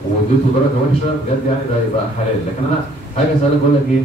واديته درجة وحشة بجد يعني ده يبقى حلال. لكن أنا حاجة أسألك أقول لك إيه؟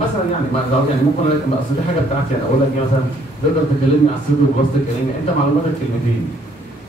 مثلا يعني ما يعني ممكن أصل دي حاجة بتاعتي أنا أقول لك إيه مثلا؟ تقدر تكلمني على الصدر بلاستيك كلمني أنت معلوماتك كلمتين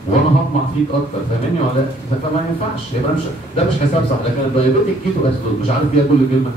وأنا هطمع فيك أكتر فاهمني ولا لا؟ فما ينفعش. يبقى مش ده مش حساب صح. لكن ال diabetic ketoacidosis مش عارف فيها كل كلمة.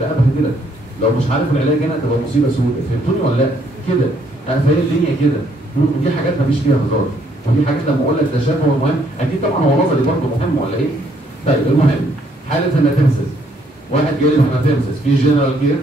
لا بهدلك لو مش عارف العلاج هنا تبقى مصيبة سوداء فهمتوني ولا لا؟ كده. يعني فهي الدنيا كده. ودي حاجات مفيش فيها هزار. ودي حاجات لما أقول لك ده شفوي هو مهم أكيد طبعا هو نظري برضه مهم ولا إيه؟ طيب المهم حالة ال hematemesis واحد جالي hematemesis في general care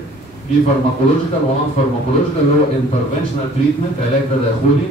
في pharmacological و non pharmacological اللي هو interventional treatment علاج تداخلي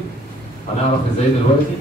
هنعرف إزاي دلوقتي؟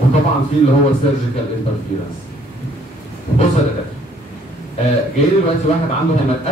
وطبعا في اللي هو surgical interference بص يا دكاترة آه جاي دلوقتي واحد عنده hemat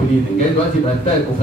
bleeding جاي دلوقتي يبقى attack of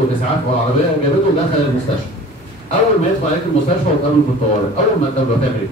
والإسعاف والعربية جابته ودخل المستشفى. أول ما يدخل عليك المستشفى وتقابله في الطوارئ أول ما تقابله هتعمل إيه؟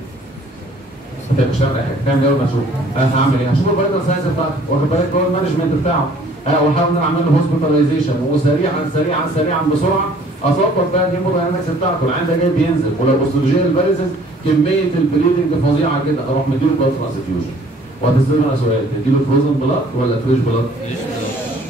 أنت مش هتعمل اي حاجة تعمل إيه أول ما تشوف أنا هعمل إيه؟ هشوف ال vital signs بتاعته واخد بالك؟ هو ال management بتاعه. واحاول ان أنا اعمل له hospitalization وسريعا سريعا سريعا بسرعة اظبط بقى ال hemodynamics بتاعته. العيان ده جاي بينزف له esophageal varices كمية ال bleeding فظيعة جدا. أروح مديله blood transfusion وهتسالني أنا سؤال تديله frozen blood ولا fresh blood؟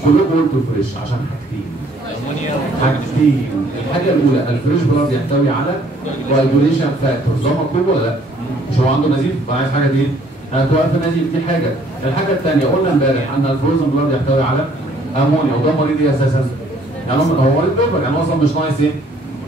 كلكم قلتوا fresh عشان حاجتين. حاجتين الحاجة الأولى ال fresh blood يحتوي على coagulation factors ده مطلوب ولا لأ؟ مش هو عنده نزيف؟ فعايز حاجة دي هتوقف النزيف دي حاجة. الحاجة الثانية قلنا امبارح إن ال frozen blood يحتوي على أمونيا وده مريض إيه أساسا؟ يعني هو هو مريض liver يعني هو أصلا مش ناقص إيه؟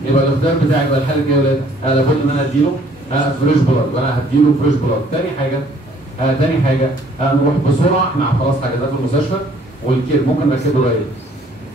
يبقى الاختيار بتاعي يبقى الحاله الجايه ولاد آه لابد إن أنا أديله آه fresh blood. وأنا هديله fresh blood. تاني حاجة آه تاني حاجة آه نروح بسرعة. إحنا خلاص حجزناه في المستشفى وال care ممكن نركب له Ryle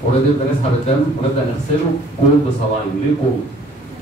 already نبدا نسحب الدم ونبدا نغسله cold saline ليه cold؟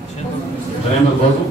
عشان يعمل vaso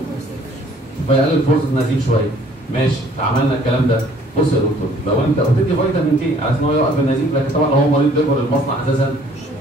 فيقلل فرصة النزيف شوية. ماشي. عملنا الكلام ده. بص يا دكتور لو أنت بتدي فيتامين K إن هو يوقف النزيف لكن طبعا هو مريض liver المصنع أساسا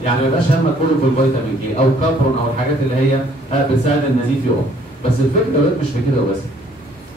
يعني ما يبقاش همك كله في الفيتامين K أو Kapron أو الحاجات اللي هي آه، بتساعد النزيف يقف. بس الفكرة مش في كده وبس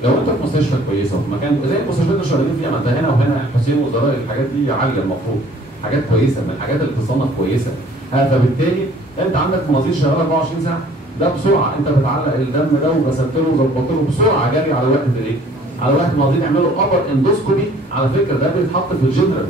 لو أنت في مستشفى كويسة وفي مكان زي المستشفيات اللي شغالين فيها ما انت هنا وهنا حسين وزراء الحاجات دي عاليه المفروض. حاجات كويسة من الحاجات اللي تصنف كويسة. فبالتالي أنت عندك مناظير شغالة 24 ساعة. ده بسرعة. أنت بتعلق الدم ده وغسلت له وظبطت له بسرعة جري على واحد إيه؟ على واحد مناظير يعملوا upper endoscopy على فكرة ده بيتحط في الجنرال.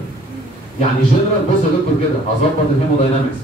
يعني جنرال بص يا دكتور كده هظبط ال hemodynamics.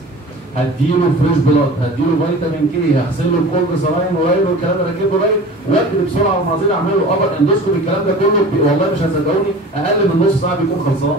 هديله fresh blood هديله فيتامين K هغسل له ال cold saline و Ryle والكلام ده راكب له Ryle واجري بسرعة والمناظير اعمل له upper endoscopy الكلام ده كله. والله مش هتصدقوني أقل من نص ساعة بيكون خلصان.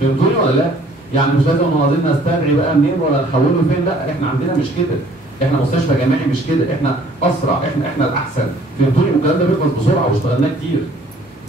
فهمتوني ولا لا؟ يعني مش لازم المناظير نستدعي بقى منين ولا نحوله فين لا إحنا عندنا مش كده. إحنا مستشفى جامعي مش كده. إحنا أسرع إحنا إحنا الأحسن. فهمتوني والكلام ده بيخلص بسرعة واشتغلناه كتير.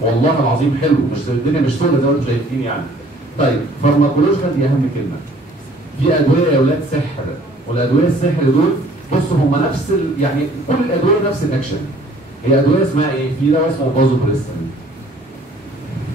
والله العظيم حلو. مش الدنيا مش سودة زي ما أنتم شايفين يعني. طيب pharmacological دي أهم كلمة. في أدوية يا أولاد سحر. والأدوية السحر دول بصوا هم نفس ال... يعني كل الأدوية نفس الأكشن. هي أدوية اسمها إيه؟ في دواء اسمه بازوبريستين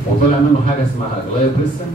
وطلع منه حاجة اسمها glypressin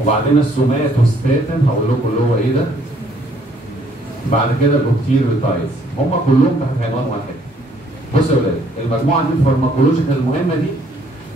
وبعدين السوماتوستاتين هقول لكم اللي هو إيه ده؟ بعد كده ال octreotide هم كلهم تحت عنوان واحد. بصوا يا ولاد المجموعة دي ال pharmacological المهمة دي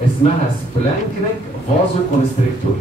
اسمها splanchnic vasoconstrictor.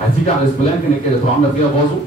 هتيجي على ال splanchnic كده تروح عاملة فيها vaso؟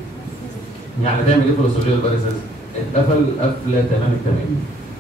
يعني تعمل إيه في ال esophageal varices؟ اتقفل قفلة تمام التمام.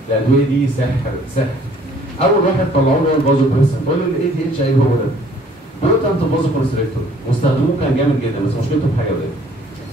الأدوية دي سحر سحر. أول واحد طلعوا له الفازو بريسن تقول لي ال ADH إيه هو ده؟ potent vasoconstrictor واستخدموه كان جامد جدا بس مشكلته في حاجة ولاد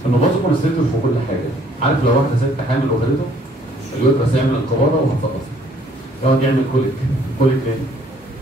انه vasoconstrictor في كل حاجة عارف لو واحدة ست حامل وخدته ال uterus يعمل انقباضه وهتسقط يقعد يعمل colic colic ليه؟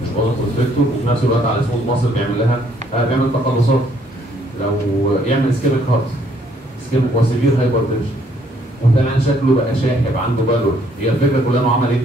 مش vasoconstrictor وفي نفس الوقت على smooth muscle بيعمل لها آه بيعمل تقلصات لو يعمل ischemic heart ischemic و severe hypertension وكمان شكله بقى شاحب عنده pallor هي الفكرة كلها انه عمل إيه؟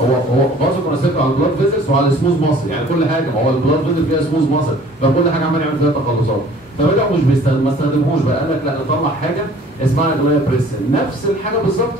هو هو vasoconstrictor على ال blood vessels وعلى smooth muscle. يعني كل حاجة ما هو ال blood vessel فيها smooth muscle. فكل حاجة عمال يعمل فيها تقلصات. فرجعوا مش بيستخدم ما استخدموش بقى. قال لك لا نطلع حاجة اسمها glypressin نفس الحاجة بالظبط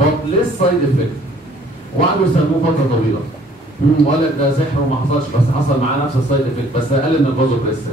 but less side effect. وقعدوا يستخدموه فترة طويلة. وقال لك ده سحر وما حصلش بس حصل معاه نفس ال side effect بس أقل من الفازو بريسن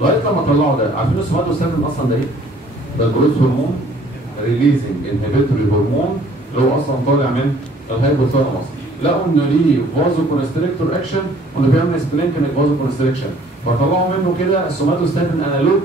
لغاية لما طلعوا ده عارفين السوماتوستاتين أصلا ده إيه؟ ده ال growth hormone releasing inhibitory hormone اللي هو أصلا طالع من ال hypothalamus لقوا انه ليه vasoconstrictor action وانه بيعمل splanchnic vasoconstriction فطلعوا منه كده. ال somatostatin analogue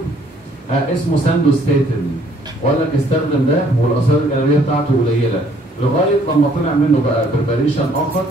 اسمه Sandostatin وقال لك استخدم ده والاثار الجانبية بتاعته قليلة. لغايه لما طلع منه بقى preparation آخر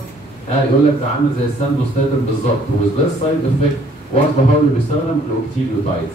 يقول لك ده عامل زي ال Sandostatin بالظبط. with less side effect واصبح هو اللي بيستخدم ال octreotide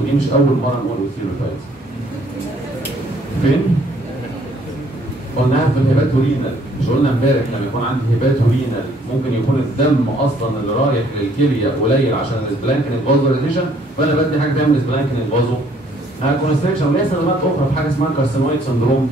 ودي مش أول مرة نقول octreotide فين؟ قلناها في ال hepatorenal مش قلنا امبارح لما يكون عندي hepatorenal ممكن يكون الدم أصلا اللي رايح للكلية قليل عشان ال splanchnic vaso فانا بدي حاجة تعمل splanchnic vaso ها constriction وليها استخدامات أخرى في حاجة اسمها carcinoid syndrome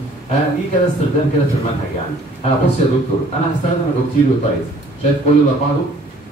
دي كده استخدام كده في المنهج يعني. ها بص يا دكتور أنا هستخدم ال octreotide شايف كل الاربعه دول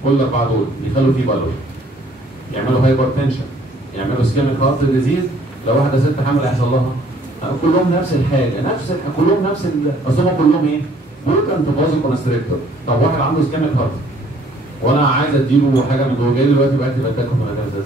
كل الاربعه دول بيخلوا فيه بالون يعملوا hypertension يعملوا ischemic heart disease لو واحدة ست حامل هيحصل لها كلهم نفس الحاجة نفس. كلهم نفس. اصل هم كلهم إيه؟ potent vasoconstrictor طب واحد عنده ischemic heart وأنا عايز أديله حاجة من دول جاي دلوقتي بقى تبقى تاكل من أساس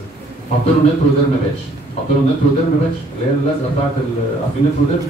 حط له Nitroderm patch حط له Nitroderm patch اللي هي اللزقة بتاعت عارفين Nitroderm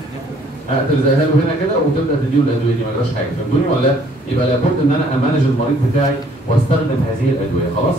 تلزقها له هنا كده وتبدأ تديله الأدوية دي ما يجراش حاجة فهمتوني ولا لا؟ يبقى لابد إن أنا أ manage المريض بتاعي واستخدم هذه الأدوية خلاص؟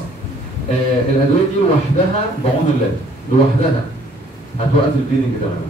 آه الأدوية دي لوحدها بعون الله لوحدها هتوقف ال bleeding تماما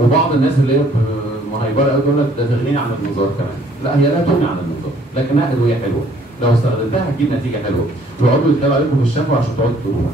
وبعض الناس اللي هي مهيبره قوي تقول لك ده تغنيني عن المنظار كمان. لا هي لا تغني عن المنظار لكنها أدوية حلوة. لو استخدمتها هتجيب نتيجة حلوة. يقعدوا يتكلموا عليكم الشفوي عشان تقعدوا تقولوها.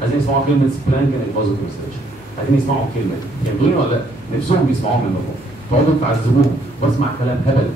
عايزين يسمعوا كلمة splanchnic vasoconstriction عايزين يسمعوا الكلمة دي ولا لأ؟ نفسهم يسمعوها منكم تقعدوا تعذبوهم. واسمع كلام هبل.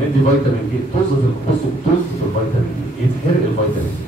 ندي فيتامين K طز في بصوا طز في الفيتامين K يتحرق الفيتامين K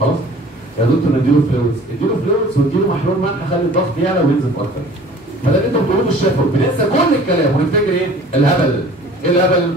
خلاص؟ يا دكتور نديله fluids اديله fluids واديله محلول ملح. خلي الضغط يعلى وينزل أكتر فده انت بتقوله الشفا. بننسى كل الكلام. ونفتكر إيه؟ الهبل. إيه الهبل؟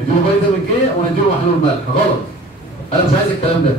نديله فيتامين K ونديله محلول ملح. غلط. أنا مش عايز الكلام ده.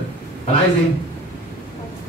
أنا عايز إيه؟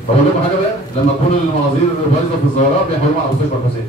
طب أقول لكم حاجة بقى. لما تكون المناظير بايظه في الزهراء بيحولوها على مستشفى الحسين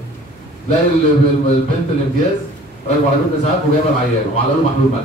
تلاقي ال- ال- البنت الامتياز راكبة على بنت إسعاف وجايبة العيان وعلى له محلول ملح.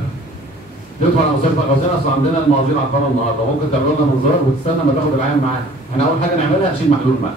تدخل على مستشفى الحسين أصل عندنا المناظير عطلانه النهارده. ممكن تعملوا لنا منظار وتستنى ما تاخد العيان معاها إحنا أول حاجة نعملها اشيل محلول ملح.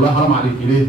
لها حرام عليكي. ليه؟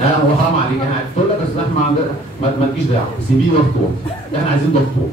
ها هو حرام عليك. أنا تقول لك أصل إحنا عندنا ما ما تجيش دعوه سيبيه ضغط إحنا عايزين ضغط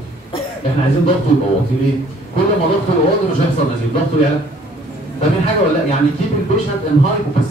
إحنا عايزين ضغطه يبقى واطي ليه؟ كل ما ضغطه يبقى واطي مش هيحصل نزيف. ضغطه يعلى فاهمين حاجة ولا لا؟ يعني keep ال patient in hypo بس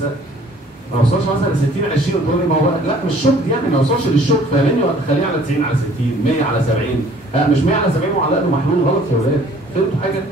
ما وصلش مثلا 60 20 تقول لي ما هو لا مش shock يعني. ما وصلش لل shock فاهمني خليه على 90 على 60 100 على 70 لا مش 100 على 70 وعلى له محلول غلط يا ولاد. فهمتوا حاجة؟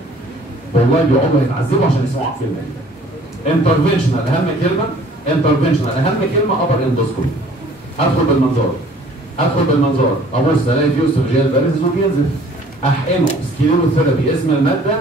والله بيقعدوا يتعذبوا عشان يسمعوا الكلمة دي interventional أهم كلمة؟ interventional أهم كلمة upper endoscopy أدخل بالمنظار أدخل بالمنظار ابص الاقي فيه esophageal varices وبينزل أحقنه. sclerotherapy اسم المادة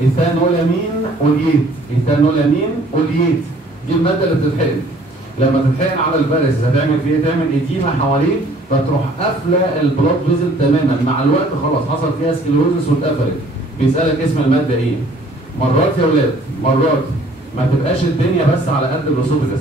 ethanolamine oleate. ethanolamine oleate. دي المادة اللي بتتحقن. لما تتحقن على ال varices هتعمل فيه؟ تعمل edema حواليه فتروح قافلة ال blood vessel تماما. مع الوقت خلاص حصل فيها sclerosis واتقفلت. بيسألك اسم المادة إيه؟ مرات يا ولاد. مرات. ما تبقاش الدنيا بس على قد ال esophagus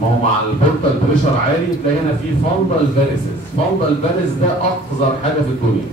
ما هو مع ال portal pressure عالي تلاقي هنا في fundal varices fundal varices ده أقذر حاجة في الدنيا.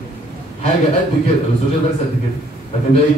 حاجة قد كده. ال esophageal varices قد كده. لكن ده إيه؟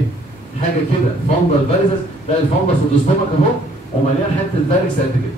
حاجة كده. fundal varices تلاقي ال fundus وال stomach أهو ومليان حتة varices قد كده.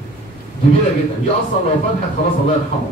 كبيرة جدا. دي أصلا لو فتحت خلاص الله يرحمه.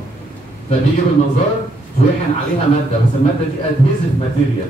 فبيجي بالمنظار ويحقن عليها مادة. بس المادة دي adhesive material.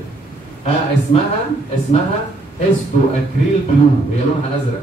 ها اسمها اسمها histoacryl blue هي لونها ازرق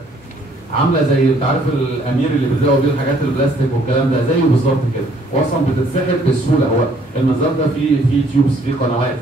عاملة زي انت عارف الأمير اللي بيلزقوا بيه الحاجات البلاستيك والكلام ده؟ زيه بالظبط كده. واصلا بتتسحب بسهولة. هو المنظار ده فيه فيه tubes فيه قنوات.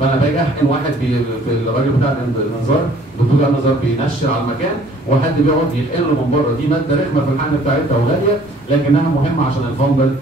فأنا باجي احقن واحد بي الراجل بتاع المنظار الدكتور بتاع المنظار بينشر على المكان وواحد بيقعد يحقن له من بره. دي مادة رخمة في الحقن بتاعتها وغالية لكنها مهمة عشان ال fundal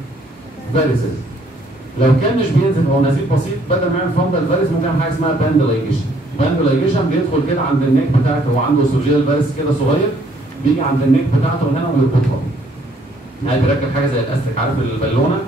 varices لو كان مش بينزل هو نزيف بسيط بدل ما يعمل fundal varices ممكن يعمل حاجة اسمها band ligation band ligation بيدخل كده عند ال neck بتاعته. هو عنده esophageal varices كده صغير بيجي عند ال neck بتاعته هنا ويربطها. يعني بيركب حاجة زي الأستك. عارف البالونة؟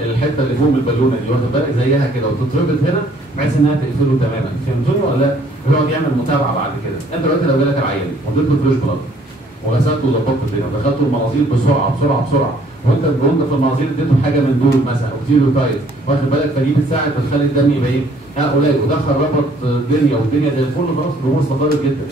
الحتة اللي فوق البالونة دي واخد بالك؟ زيها كده وتتربط هنا بحيث إنها تقفله تماما. فهمتوني ولا لأ؟ ويقعد يعمل متابعة بعد كده. أنت دلوقتي لو جالك العيان واديت له fluids blood وغسلته وظبطت الدنيا ودخلته المناظير بسرعة بسرعة بسرعة وانت وانت في المناظير اديته حاجة من دول مثلا octreotide واخد بالك فدي بتساعد بتخلي الدم يبقى إيه؟ آه قليل ودخل ربط الدنيا والدنيا زي الفل خلاص الأمور استقرت جدا.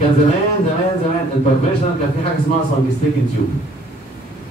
كان زمان زمان زمان interventional كان في حاجة اسمها Sengstaken tube.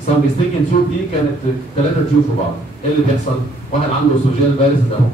Sengstaken tube دي كانت ثلاثة tube في بعض. إيه اللي بيحصل؟ واحد عنده esophageal varices اهو.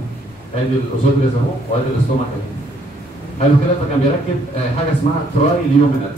ادي ال esophagus اهو وادي ال stomach اهي. حلو كده فكان بيركب آه، حاجة اسمها tri luminal.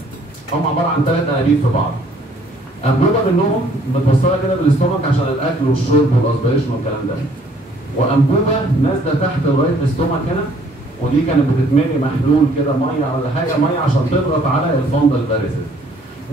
هم عبارة عن ثلاث أنابيب في بعض. انبوبه منهم متوصلة كده بال stomach عشان الأكل والشرب وال aspiration والكلام ده. وأنبوبة نازلة تحت لغاية ال stomach هنا ودي كانت بتتملي محلول كده مية ولا حاجة مية عشان تضغط على ال fundal varices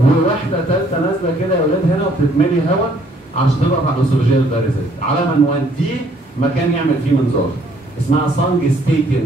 وواحدة ثالثه نازلة كده يا ولاد هنا وبتتملي هواء عشان تضغط على ال esophageal varices على ما نوديه مكان يعمل فيه منظار. اسمها Sengstaken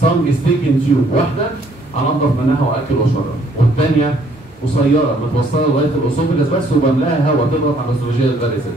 Sengstaken tube واحدة انضف منها وأكل واشرب والثانيه قصيرة متوصله لغاية ال esophagus بس وبملاها هواء تضغط على ال esophageal varices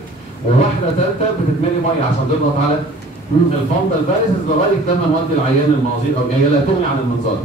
وواحدة ثالثه بتتملي مية عشان تضغط على ال fundal varices لغاية لما نودي العيان المناظير أو هي لا تغني عن المنظار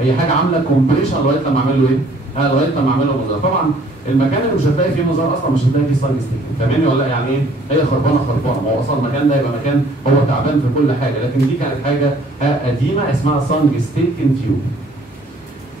هي حاجة عاملة compression لغاية لما اعمل له إيه؟ ها لغاية لما اعمل له منظار طبعا المكان اللي مش هتلاقي فيه منظار أصلا مش هتلاقي فيه Sengstaken فاهمني ولا لا؟ يعني إيه؟ هي خربانة خربانة ما هو أصلا المكان ده يبقى مكان هو تعبان في كل حاجة لكن دي كانت حاجة ها قديمة اسمها Sengstaken tube آه،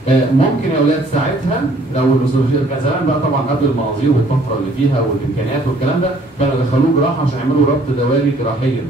ممكن يا أولاد ساعتها لو ال esophageal كان زمان بقى طبعا قبل المناظير والطفره اللي فيها والإمكانيات والكلام ده كانوا يدخلوه جراحه عشان يعملوا ربط دوالي جراحيا.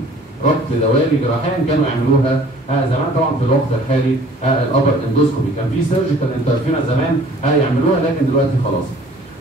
ربط دوالي جراحيا كانوا يعملوها آه زمان طبعا في الوقت الحالي آه ال upper endoscopy. كان في surgical interference زمان آه يعملوها لكن دلوقتي خلاص.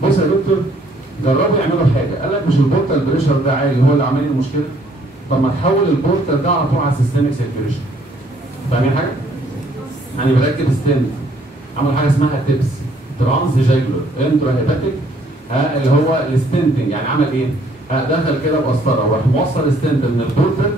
بص يا دكتور جربوا يعملوا حاجة. قال لك مش ال portal pressure ده عالي هو اللي عامل المشكلة طب ما تحول ال portal ده على طول على ال systemic circulation فاهمين حاجة؟ يعني بركب stent عمل حاجة اسمها TIPS transjugular intrahepatic اللي هو ال stenting. يعني عمل إيه؟ ها دخل كده بقسطره وراح موصل stent من ال portal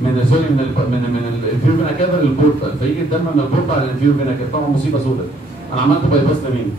من sorry من ال من من ال inferior vena cava لل portal. فيجي الدم من ال portal على ال inferior vena cava طبعا مصيبة سوداء أنا عملت bypass لمين؟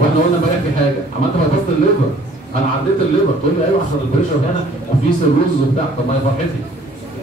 وإحنا قلنا امبارح في حاجة. عملت باي باس للليفر أنا عديت ال liver. تقول لي أيوه عشان ال pressure هنا وفي cirrhosis وبتاع. طب ما هي فرحتي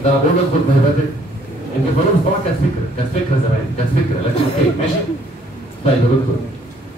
ده أنا بقول ادخل hepatic encephalopathy طبعا كانت فكرة. كانت فكرة زمان. كانت فكرة. لكن okay ماشي. طيب يا دكتور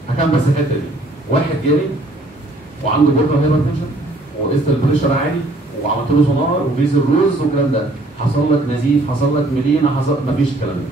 هكمل بس الحتة دي. واحد جالي وعنده portal hypertension وقست ال pressure عالي وعملت له سونار وفي cirrhosis والكلام ده. حصل لك نزيف حصل لك melena حصل مفيش الكلام ده.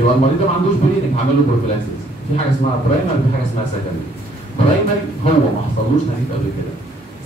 يبقى المريض ده ما عندوش bleeding هعمل له prophylaxis في حاجة اسمها primary في حاجة اسمها secondary primary هو ما حصلوش نزيف قبل كده.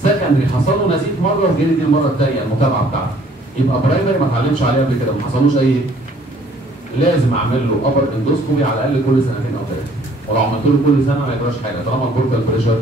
secondary حصل له نزيف مرة وجالي دي المرة الثانية المتابعة بتاعته. يبقى primary ما اتعلمش عليه قبل كده ما حصلوش اي لازم أعمل له upper endoscopy على الأقل كل سنتين أو ولو عملت له كل سنة ما يجراش حاجة طالما ال portal pressure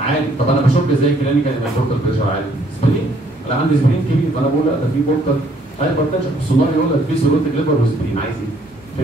عالي. طب أنا بشك إزاي clinical ان ال portal pressure عالي؟ spleen؟ أنا عندي spleen كبير فانا بقول لا ده في portal. hypertension السونار يقول لك في cirrhotic liver و spleen عايز إيه؟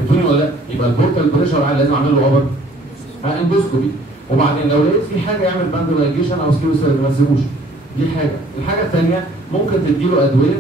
فهمتوني ولا لا؟ يبقى ال portal pressure عالي لازم أعمل له upper endoscopy وبعدين لو لقيت في حاجة يعمل band ligation أو sclerotherapy ما تسيبوش. دي حاجة. الحاجة الثانية ممكن تديله أدوية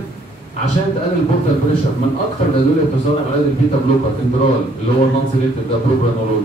عشان تقلل ال portal pressure من أكثر الأدوية اللي بتستخدم علاج ال beta blocker Inderal اللي هو ال non selective ده بروبرانولول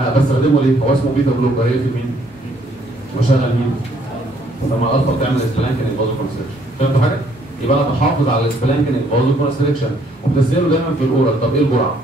بستخدمه ليه؟ هو اسمه beta blocker هي في مين؟ بشغل مين؟ لما الألفا تعمل splanchnic vasoconstriction فهمتوا حاجة؟ يبقى أنا بحافظ على ال splanchnic vasoconstriction وبتساله دايما في ال oral طب إيه الجرعة؟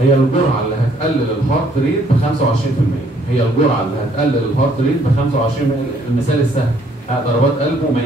هي الجرعة اللي هتقلل ال heart rate ب 25% هي الجرعة اللي هتقلل ال heart rate ب 25% المثال السهل أه ضربات قلبه 100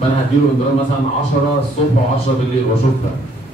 فأنا هديله Inderal مثلا 10 الصبح و10 بالليل وأشوفها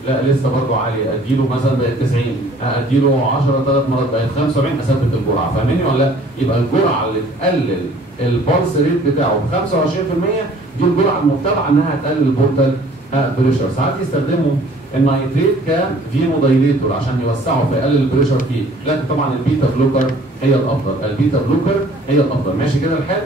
لا لسه برضه عاليه أديله مثلا بقت 90 أديله 10 ثلاث مرات بقت 75 أثبت الجرعة. فاهمني ولا لأ؟ يبقى الجرعة اللي تقلل ال pulse rate بتاعه ب 25% دي الجرعة المتبعه إنها تقلل ال portal pressure ساعات يستخدموا ال nitrate ك venodilator عشان يوسعه فيقلل ال pressure فيه. لكن طبعا ال beta blocker هي الأفضل. ال beta blocker هي الأفضل. ماشي كده الحال؟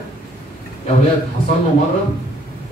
يا أولاد حصل له مرة؟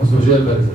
esophageal varices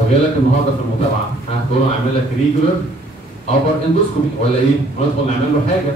وجاي لك النهارده في المتابعة. هتقول له اعمل لك regular upper endoscopy ولا إيه؟ ندخل نعمل له حاجة.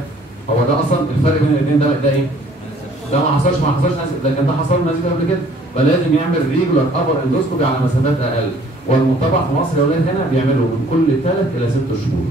هو ده أصلا الفرق بين الاثنين ده ده إيه؟ ده ما حصلش ما حصلش نزيف لكن ده حصل نزيف قبل كده. فلازم يعمل regular upper endoscopy على مسافات أقل. والمتابعة في مصر يا هنا بيعملوا من كل ثلاث إلى ست شهور.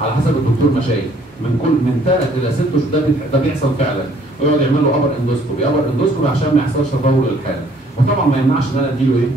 على حسب الدكتور ما شايف من كل من ثلاث إلى ست شهور. ده ده بيحصل فعلا. ويقعد يعمل له upper endoscopy upper endoscopy عشان ما يحصلش تطور للحاله وطبعا ما يمنعش إن أنا أديله إيه؟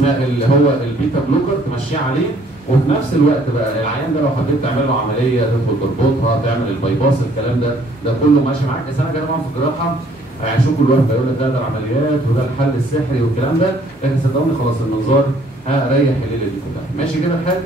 اللي هو ال beta blocker تمشيه عليه وفي نفس الوقت بقى العيان ده لو حبيت تعمل له عملية تدخل تربطها تعمل ال bypass الكلام ده ده كله ماشي معاك. بس أنا طبعا في الجراحه هيشوفوا الوقت يقول لك ده ده العمليات وده الحل السحري والكلام ده لكن صدقوني خلاص المنظار ها ريح الليلة دي كلها ماشي كده الحال؟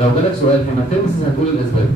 لو جالك سؤال hematemesis هتقول الأسباب.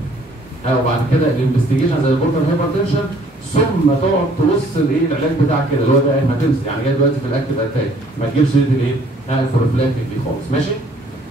ها وبعد كده ال investigation زي ال portal hypertension ثم تقعد تبص الايه العلاج بتاعك كده اللي هو ده hematemesis يعني جاي دلوقتي في ال active attack ما تجيبش سيره الايه؟ ها ال prophylactic دي خالص. ماشي؟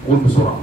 قول بسرعة.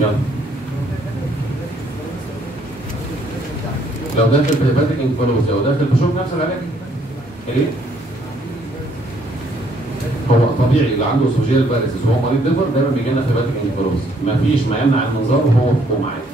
يلا. لو داخل في hepatic encephalopathy لو داخل بشوف نفس العلاج إيه؟ هو الطبيعي اللي عنده اسوجيال فاريسز وهو مريض ليفر دايما بيجي لنا في باتيك انكلوز مفيش ما يمنع المنظار وهو عادي.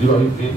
هتجيله قريب فين؟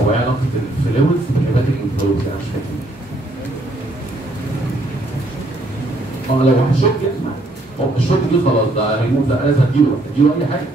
هو إيه علاقة الفلويدز بالهيباتيك انكلوز أنا مش فاهم آه لو هشك يسمع هو الشوك دي خلاص ده هيموت لا لازم هديله هديله أي حاجة.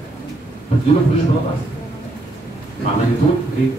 هديله فريش بلاد احسن مع مانيتود إيه؟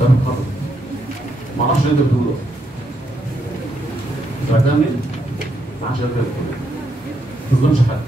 طب خلاص ما أعرفش اللي أنت بتقوله. سمعتها منين؟ ما أعرفش كده. ما تظلمش حد.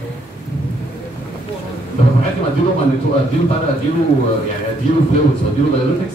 طب في حياتي ما اديله أديله أديله يعني أديله فلويدز وأديله دايوريتكس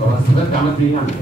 طب أنا استفدت عملت إيه يعني؟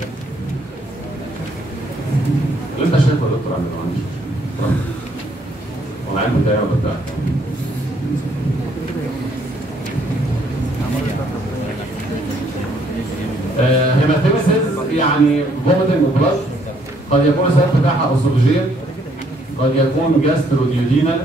أنت شايفه يا دكتور عندنا ما عنديش مشكلة. بتاعي ولا بتاعك؟ hematemesis يعني vomiting و blood قد يكون السبب بتاعها esophageal قد يكون gastroduodenal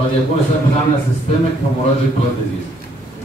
قد يكون السبب بتاعنا systemic hemorrhagic blood disease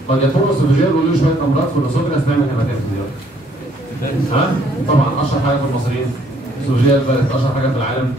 قد يكون esophageal وله شوية امراض في ال esophagus تعمل hematemesis ها طبعا اشهر حاجة في المصريين esophageal varices اشهر حاجة في العالم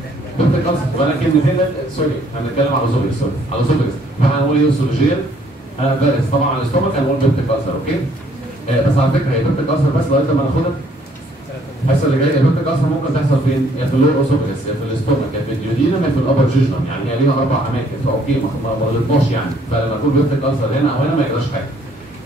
ولكن كلمتين sorry هنتكلم على esophagus sorry على esophagus فهنقول إيه esophageal varices طبعا على ال stomach هنقول cancer okay بس على فكره هي peptic ulcer بس لغايه لما ناخدها الحصه اللي جاية peptic ulcer ممكن تحصل فين؟ يا في ال lower esophagus يا في ال stomach يا في ال duodenum يا في ال upper jejunum يعني هي ليها أربع أماكن ف okay ما غلطناش يعني. فلما اكون peptic ulcer هنا أو هنا ما يجراش حاجة.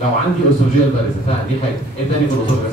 لو عندي esophageal varices دي حاجة. إيه تاني في ال esophagus؟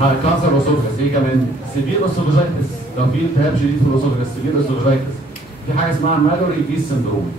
مع cancer esophagus إيه كمان؟ severe esophagitis لو في التهاب شديد في ال esophagus severe esophagitis في حاجة اسمها Mallory Weiss syndrome.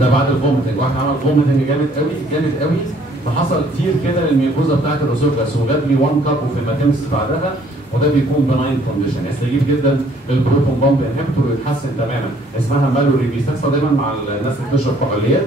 ده بعد ال vomiting. واحد عمل vomiting جامد قوي جامد قوي. فحصل كتير كده لل mucosa بتاعت ال esophagus وجاب لي 1 كاب و hematemesis بعدها وده بيكون benign condition يستجيب جدا لل proton pump inhibitor ويتحسن تماما. اسمها Mallory Weiss تحصل دايما مع الناس اللي بتشرب فعاليات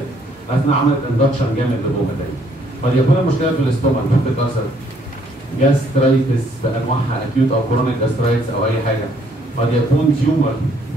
أثناء عملت induction جامد لل vomiting قد يكون المشكلة في ال stomach ممكن تحصل gastritis بأنواعها acute أو chronic gastritis أو أي حاجة. قد يكون tumor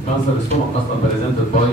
cancer stomach أصلا presented by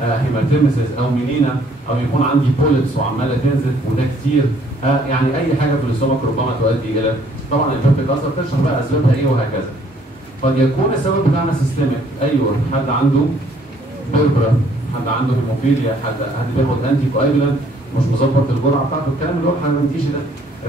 hematemesis أو melena أو يكون عندي polyps وعمالة تنزف وده كتير. آه، يعني أي حاجة في ال stomach ربما تؤدي إلى طبعا ال peptic ulcer تشرح بقى أسبابها إيه وهكذا. قد يكون السبب بتاعنا systemic أيوه حد عنده purpura حد عنده هيموفيليا حد حد بياخد anticoagulant مش مظبط الجرعة بتاعته. الكلام اللي هو الحرمنتيشي ده.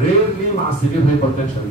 rarely مع ال severe hypertension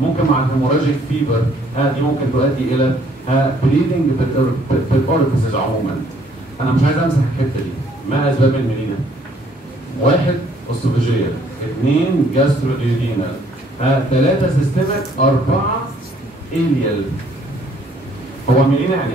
ممكن مع ال hemorrhagic fever ها دي ممكن تؤدي إلى bleeding بال orifices عموما. أنا مش عايز أمسح الحتة دي. ما أسباب ال melena واحد esophageal اثنين gastroduodenal ها ثلاثة systemic أربعة ileal هو melena يعني؟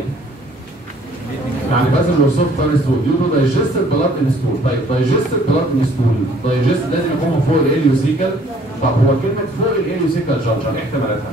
يعني بس الوصف فارس due to digested blood in stool طيب digested blood in stool digest لازم يكون من فوق ال ileocecal طب هو كلمة فوق ال ileocecal junction إيه احتمالاتها؟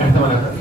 احتمالاتها.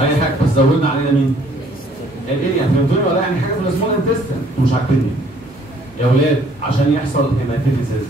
أي حاجة. بس زودنا علينا مين؟ ال ilea فهمتوني ولا يعني حاجة في ال small intestine أنتوا مش عارفيني. يا أولاد عشان يحصل hematemesis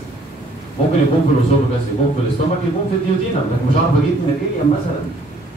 ممكن يكون في ال esophagus يكون في ال stomach يكون في ال duodenum لكن مش عارف أجيب من ال ileum مثلا.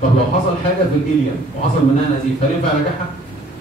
طب لو حصل حاجة في ال ileum وحصل منها نزيف هل ينفع أراجعها؟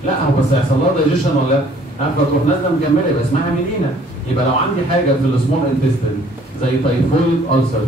لا هو بس هيحصل لها دايجيشن ولا لا؟ ها، فتروح نازله مكملة يبقى اسمها melena. يبقى لو عندي حاجة في ال small intestine زي typhoid ulcer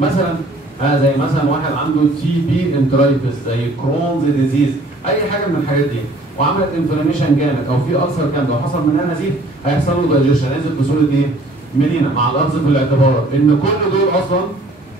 مثلا ها زي مثلا واحد عنده TB enteritis زي Crohn's disease أي حاجة من الحاجات دي. وعملت inflammation جامد أو في ulcer جامد أو حصل منها نزيف هيحصل له دايجيشن نازل بصوره إيه؟ melena مع الاخذ في الاعتبار إن كل دول أصلا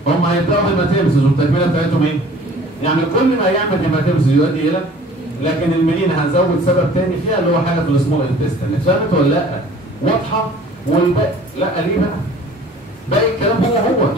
هم هيبدأوا hematemesis والتكملة بتاعتهم إيه؟ يعني كل ما يعمل hematemesis يؤدي إلى لكن ال melena هنزود سبب تاني فيها اللي هو حاجة في ال small intestine اتفهمت ولا لأ؟ واضحة والباقي لأ ليه بقى؟ باقي الكلام هو هو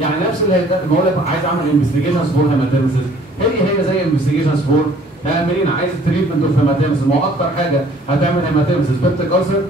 يعني نفس اللي بقول لك عايز أعمل investigations for hematemesis هي هي زي investigations for melena عايز treatment of hematemesis ما هو أكتر حاجة هتعمل hematemesis peptic ulcer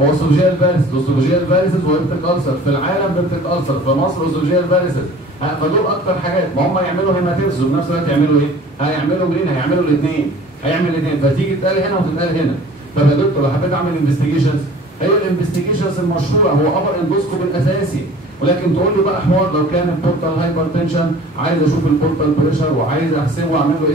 هو esophageal varices esophageal varices و peptic ulcer في العالم peptic ulcer في مصر esophageal varices ها، فدول أكتر حاجات. ما هم يعملوا hematemesis وفي نفس الوقت يعملوا إيه؟ هيعملوا melena هيعملوا الاثنين. هيعمل الاثنين. فتيجي تتقال هنا وتتقال هنا. طب يا دكتور لو حبيت أعمل investigations هي ال investigations المشهورة. هو upper endoscope الأساسي. ولكن تقول لي بقى حوار لو كان ال portal hypertension عايز أشوف ال portal pressure وعايز أحسبه وأعمل له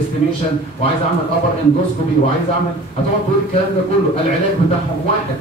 estimation وعايز أعمل upper endoscopy وعايز أعمل هتقعد تقول الكلام ده كله. العلاج بتاعهم واحد.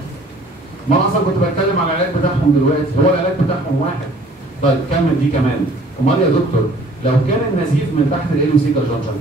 ما أنا أصلا كنت بتكلم على العلاج بتاعهم دلوقتي. هو العلاج بتاعهم واحد. طيب كمل دي كمان. أمال يا دكتور لو كان النزيف من تحت ال ileocecal junction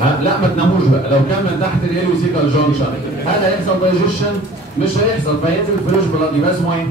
ها؟ لا ما تناموش بقى. لو كان من تحت ال ileocecal junction هل هيحصل دايجيشن مش هيحصل. فينزل fresh blood يبقى اسمه إيه؟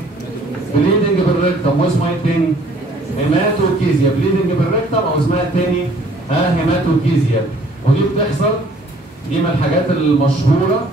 bleeding per rectum واسمه إيه التاني hematochezia bleeding per rectum أو اسمها التاني ها hematochezia ودي بتحصل دي من الحاجات المشهورة.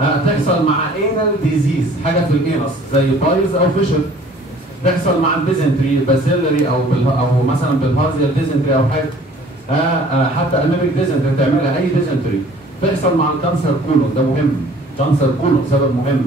هتحصل مع anal disease حاجة في ال anus زي piles أو fissure تحصل مع ال dysentery bacillary أو بال أو مثلا bilharzial dysentery أو حاجة. آه حتى ال amoebic dysentery تعملها أي dysentery تحصل مع ال cancer colon ده مهم. cancer colon سبب مهم.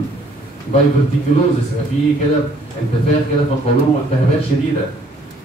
diverticulosis يبقى في كده انتفاخ كده في القولون والتهابات شديدة.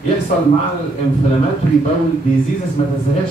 يحصل مع ال inflammatory bowel diseases ما تنساهاش.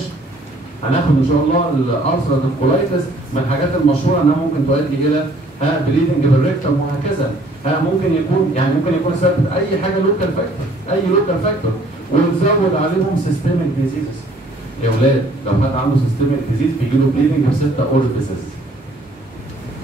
هناخد إن شاء الله ال ulcerative colitis من الحاجات المشهورة إنها ممكن تؤدي إلى ها bleeding per rectum وهكذا. ها ممكن يكون يعني ممكن يكون سبب أي حاجة local factor أي local factor ونزود عليهم systemic diseases يا أولاد لو حد عنده systemic disease بيجي له بليدنج بسته اورفيسز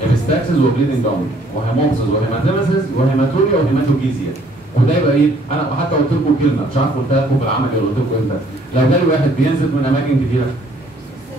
هيمستاكسس وبليدنج داون وهيموبسس وهيماتيمسس وهيماتوريا وهيماتوجيزيا وده يبقى إيه؟ أنا حتى قلت لكم كلمة مش عارف قلتها لكم في العمل ولا قلت لكم إمتى. لو جالي واحد بينزل من أماكن كتيرة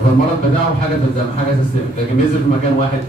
فالمرض بتاعه حاجة في الدم حاجة systemic لكن بينزل في مكان واحد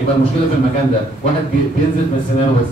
يبقى المشكلة في المكان ده. واحد بي- بينزل من سنانه بس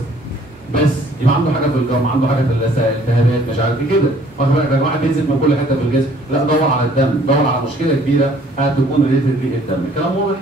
بس يبقى عنده حاجة في الجو عنده حاجة في اللثه التهابات مش عارف كده. لو واحد بينزل من كل حتة في الجسم. لا دور على الدم دور على مشكلة كبيرة هتكون ريليتد للدم كلام واضح؟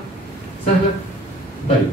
سهلة. طيب.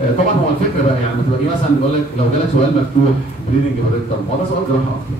آه، طبعا هو الفكرة بقى يعني إيه مثلا يقول لك لو جالك سؤال مفتوح بريدنج بالريكتم هو ده سؤال جراحة أكتر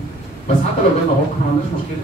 بس حتى لو جالنا عقم ما عندناش مشكلة.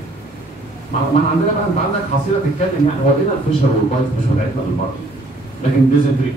ما ما عندنا بقى انت عندك حصيلة تتكلم يعني هو لنا الفشل والبايت مش بتاعتنا بالمرة لكن ديزنتري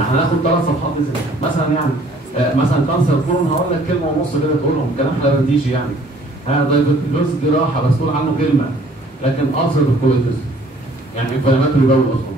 إحنا هناخد ثلاث صفحات ديزنتري مثلا يعني آه، مثلا كانسر كورون هقول لك كلمة ونص كده تقولهم كلام حلبنديجي يعني. ها دايبيتيكوز جراحة بس تقول عنه كلمة. لكن ألسر بالكويتس يعني انفلاماتوري باول أصلا.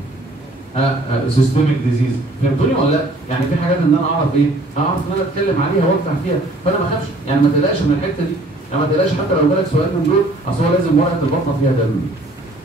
سيستميك ديزيز فهمتوني ولا لا؟ يعني في حاجات إن أنا أعرف إيه؟ أعرف إن أنا أتكلم عليها وادفع فيها فأنا ما أخافش يعني ما تقلقش من الحتة دي يعني ما تقلقش حتى لو جالك سؤال من دول أصل هو لازم ورقه البطنة فيها دم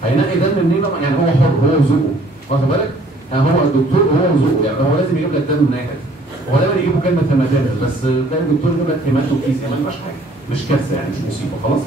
هينقي دم منين؟ يعني هو حر هو وذوقه واخد بالك؟ يعني هو الدكتور هو وذوقه يعني هو لازم يجيب لك دم من أي حتة هو دايما يجيبوا كلمة hematemesis بس تلاقي الدكتور يجيب لك hematochezia ما يبقاش حاجة مش كارثة يعني مش مصيبة خلاص؟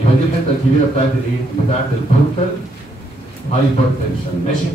يبقى دي الحتة الكبيرة بتاعت الإيه؟ بتاعت ال portal hypertension ماشي؟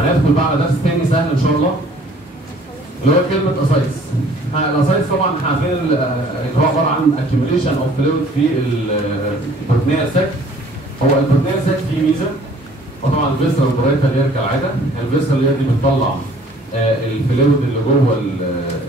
هندخل بقى على درس تاني سهل إن شاء الله اللي هو كلمة ascites ال ascites طبعا إحنا عارفين آه، اللي هو عبارة عن accumulation of fluid في ال peritoneal sac هو ال peritoneal sac فيه ميزة وطبعا ال visceral parietal اللي هي كالعاده ال visceral اللي هي دي بتطلع آه، ال fluid اللي جوه ال-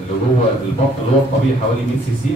اللي جوه البطن اللي هو الطبيعي حوالي 100 سي سي.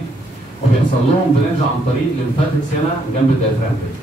وبيحصل لهم drainage عن طريق lymphatics هنا جنب ال diaphragmatic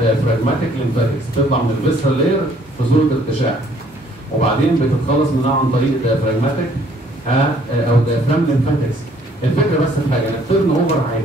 diaphragmatic lymphatics بتطلع من ال visceral layer في صورة ارتشاح وبعدين بتتخلص منها عن طريق ال diaphragmatic ها أو ال diaphragm lymphatics الفكرة بس في حاجة ان ال turnover عادي.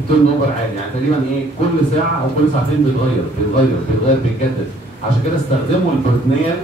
ال turnover عادي. يعني تقريبا إيه كل ساعة أو كل ساعتين بيتغير بيتغير بيتغير بيتجدد. عشان كده استخدموا ال peritoneal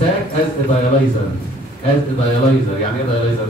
sac as dialyzer as dialyzer يعني إيه dialyzer؟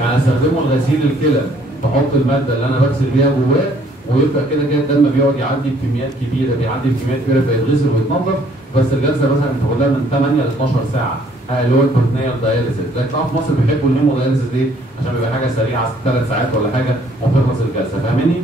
يعني استخدمه لغسيل الكلى. بحط المادة اللي أنا بغسل بيها جواه ويبقى كده كده الدم بيقعد يعدي بكميات كبيرة بيعدي بكميات كبيرة فيتغسل ويتنضف بس الجلسة مثلا بتاخد لها من 8 ل 12 ساعة آه، اللي هو ال peritoneal dialysis لكن في مصر بيحبوا ال hemodialysis ليه؟ عشان بيبقى حاجة سريعة ثلاث ساعات ولا حاجة وتخلص الجلسة فاهماني؟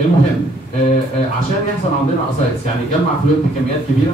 المهم آه، آه، عشان يحصل عندنا ascites يعني يجمع fluid بكميات كبيرة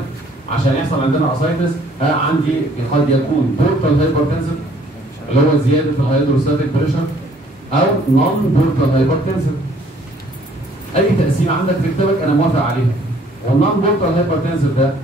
عشان يحصل عندنا ascites عندي قد يكون portal hypertension اللي هو زيادة ال hydrostatic pressure أو non-portal hypertension أي تقسيم عندك في كتابك أنا موافق عليها وال non-portal hypertension ده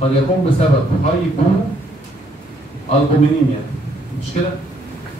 قد يكون بسبب hypoalbuminemia مش كده؟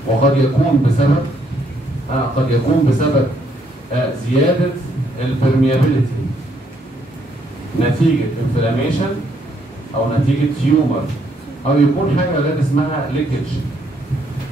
وقد يكون بسبب آه قد يكون بسبب آه زيادة ال permeability نتيجة inflammation أو نتيجة tumor أو يكون حاجة ولاد اسمها leakage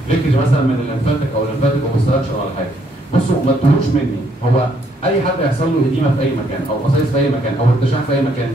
leakage مثلا من ال lymphatic أو ال lymphatic obstruction ولا حاجة. بصوا ما تدوش مني. هو أي حد يحصل له edema في أي مكان أو قصيص في أي مكان أو ارتشاح في أي مكان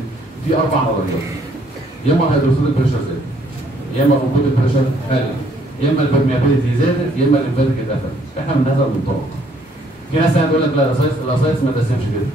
في أربع نظريات. يا اما ال hydrostatic pressure زاد. يا اما oncotic pressure قل يا اما ال permeability زادت يا اما ال lymphatic اتقفل إحنا من هذا المنطلق. في ناس تانية تقول لك لا الاسايس الأسايس ما تقسمش كده.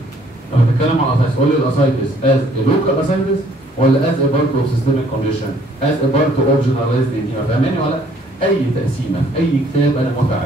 لما تتكلم عن ascites قول لي ال ascites is local ascites ولا as part of systemic condition as part of generalized edema فاهماني ولا؟ أي تقسيمة في أي كتاب أنا موافق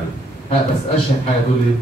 عليه بس أشهر حاجة تقول لي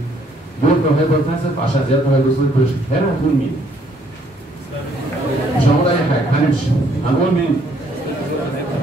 portal hypertensive عشان زيادة hydrostatic pressure هنا هتقول مين؟ مش هنمشي. هنقول مين؟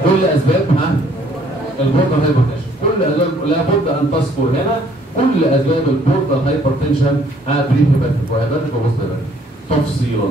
كل أسباب ها؟ ال portal hypertension كل أسباب لابد أن تذكر هنا كل أسباب ال portal hypertension ها prehepatic و hepatic و posthepatic تفصيلا.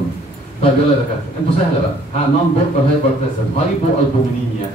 طيب يلا يا دكاترة. أنتوا سهلة بقى. non-portal hypertension hypoalbuminemia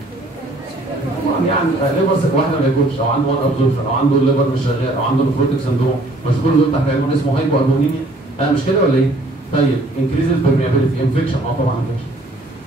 طبعا يعني ليفر واحد ما ياكلش أو عنده malabsorption أو عنده ال liver مش شغال أو عنده nephrotic syndrome مش كل دول تحت اسمه hypoalbuminemia آه مش كده ولا إيه؟ طيب increase ال permeability infection آه طبعا infection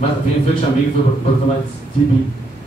مثلا في infection بيجي في peritonitis TB.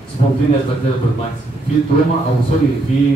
spontaneous bacterial peritonitis في trauma أو sorry في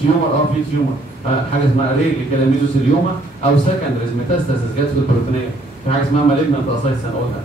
tumor آه في tumor آه حاجة اسمها rare كده mesothelioma أو secondaries metastasis جت في ال peritoneum في حاجة اسمها malignant ascites هنقولها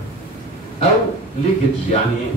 أو leakage يعني إيه؟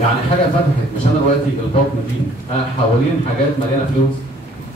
يعني حاجة فتحت. مش أنا دلوقتي البطن دي. آه حوالين حاجات مليانة fluids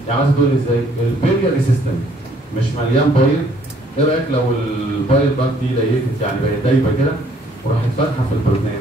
يعني مثلا تقول إزاي؟ ال biliary system مش مليان bile. إيه رأيك لو ال bile duct دي ضيقت يعني بقت دايبة كده؟ وراحت فاتحه في ال peritoneum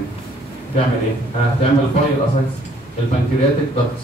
تعمل إيه؟ هتعمل bile ascites ال pancreatic ducts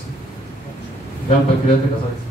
كام pancreatic ascites؟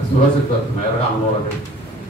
ال thoracic duct ما يرجع من ورا كده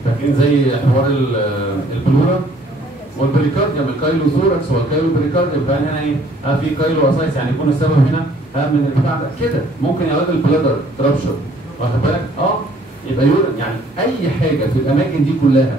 فاكرين زي حوار ال pleura وال pericardium ال chylothorax وال chylopericardium يبقى هنا إيه؟ آه في chylous ascites يعني يكون السبب هنا آه من البتاع ده كده ممكن يعود ال bladder rupture واخد بالك؟ آه يبقى urine يعني أي حاجة في الأماكن دي كلها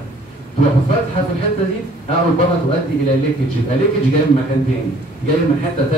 تروح فاتحه في الحتة دي أو ربما تؤدي إلى leakage يبقى جاي من مكان تاني جاي من حتة تانية.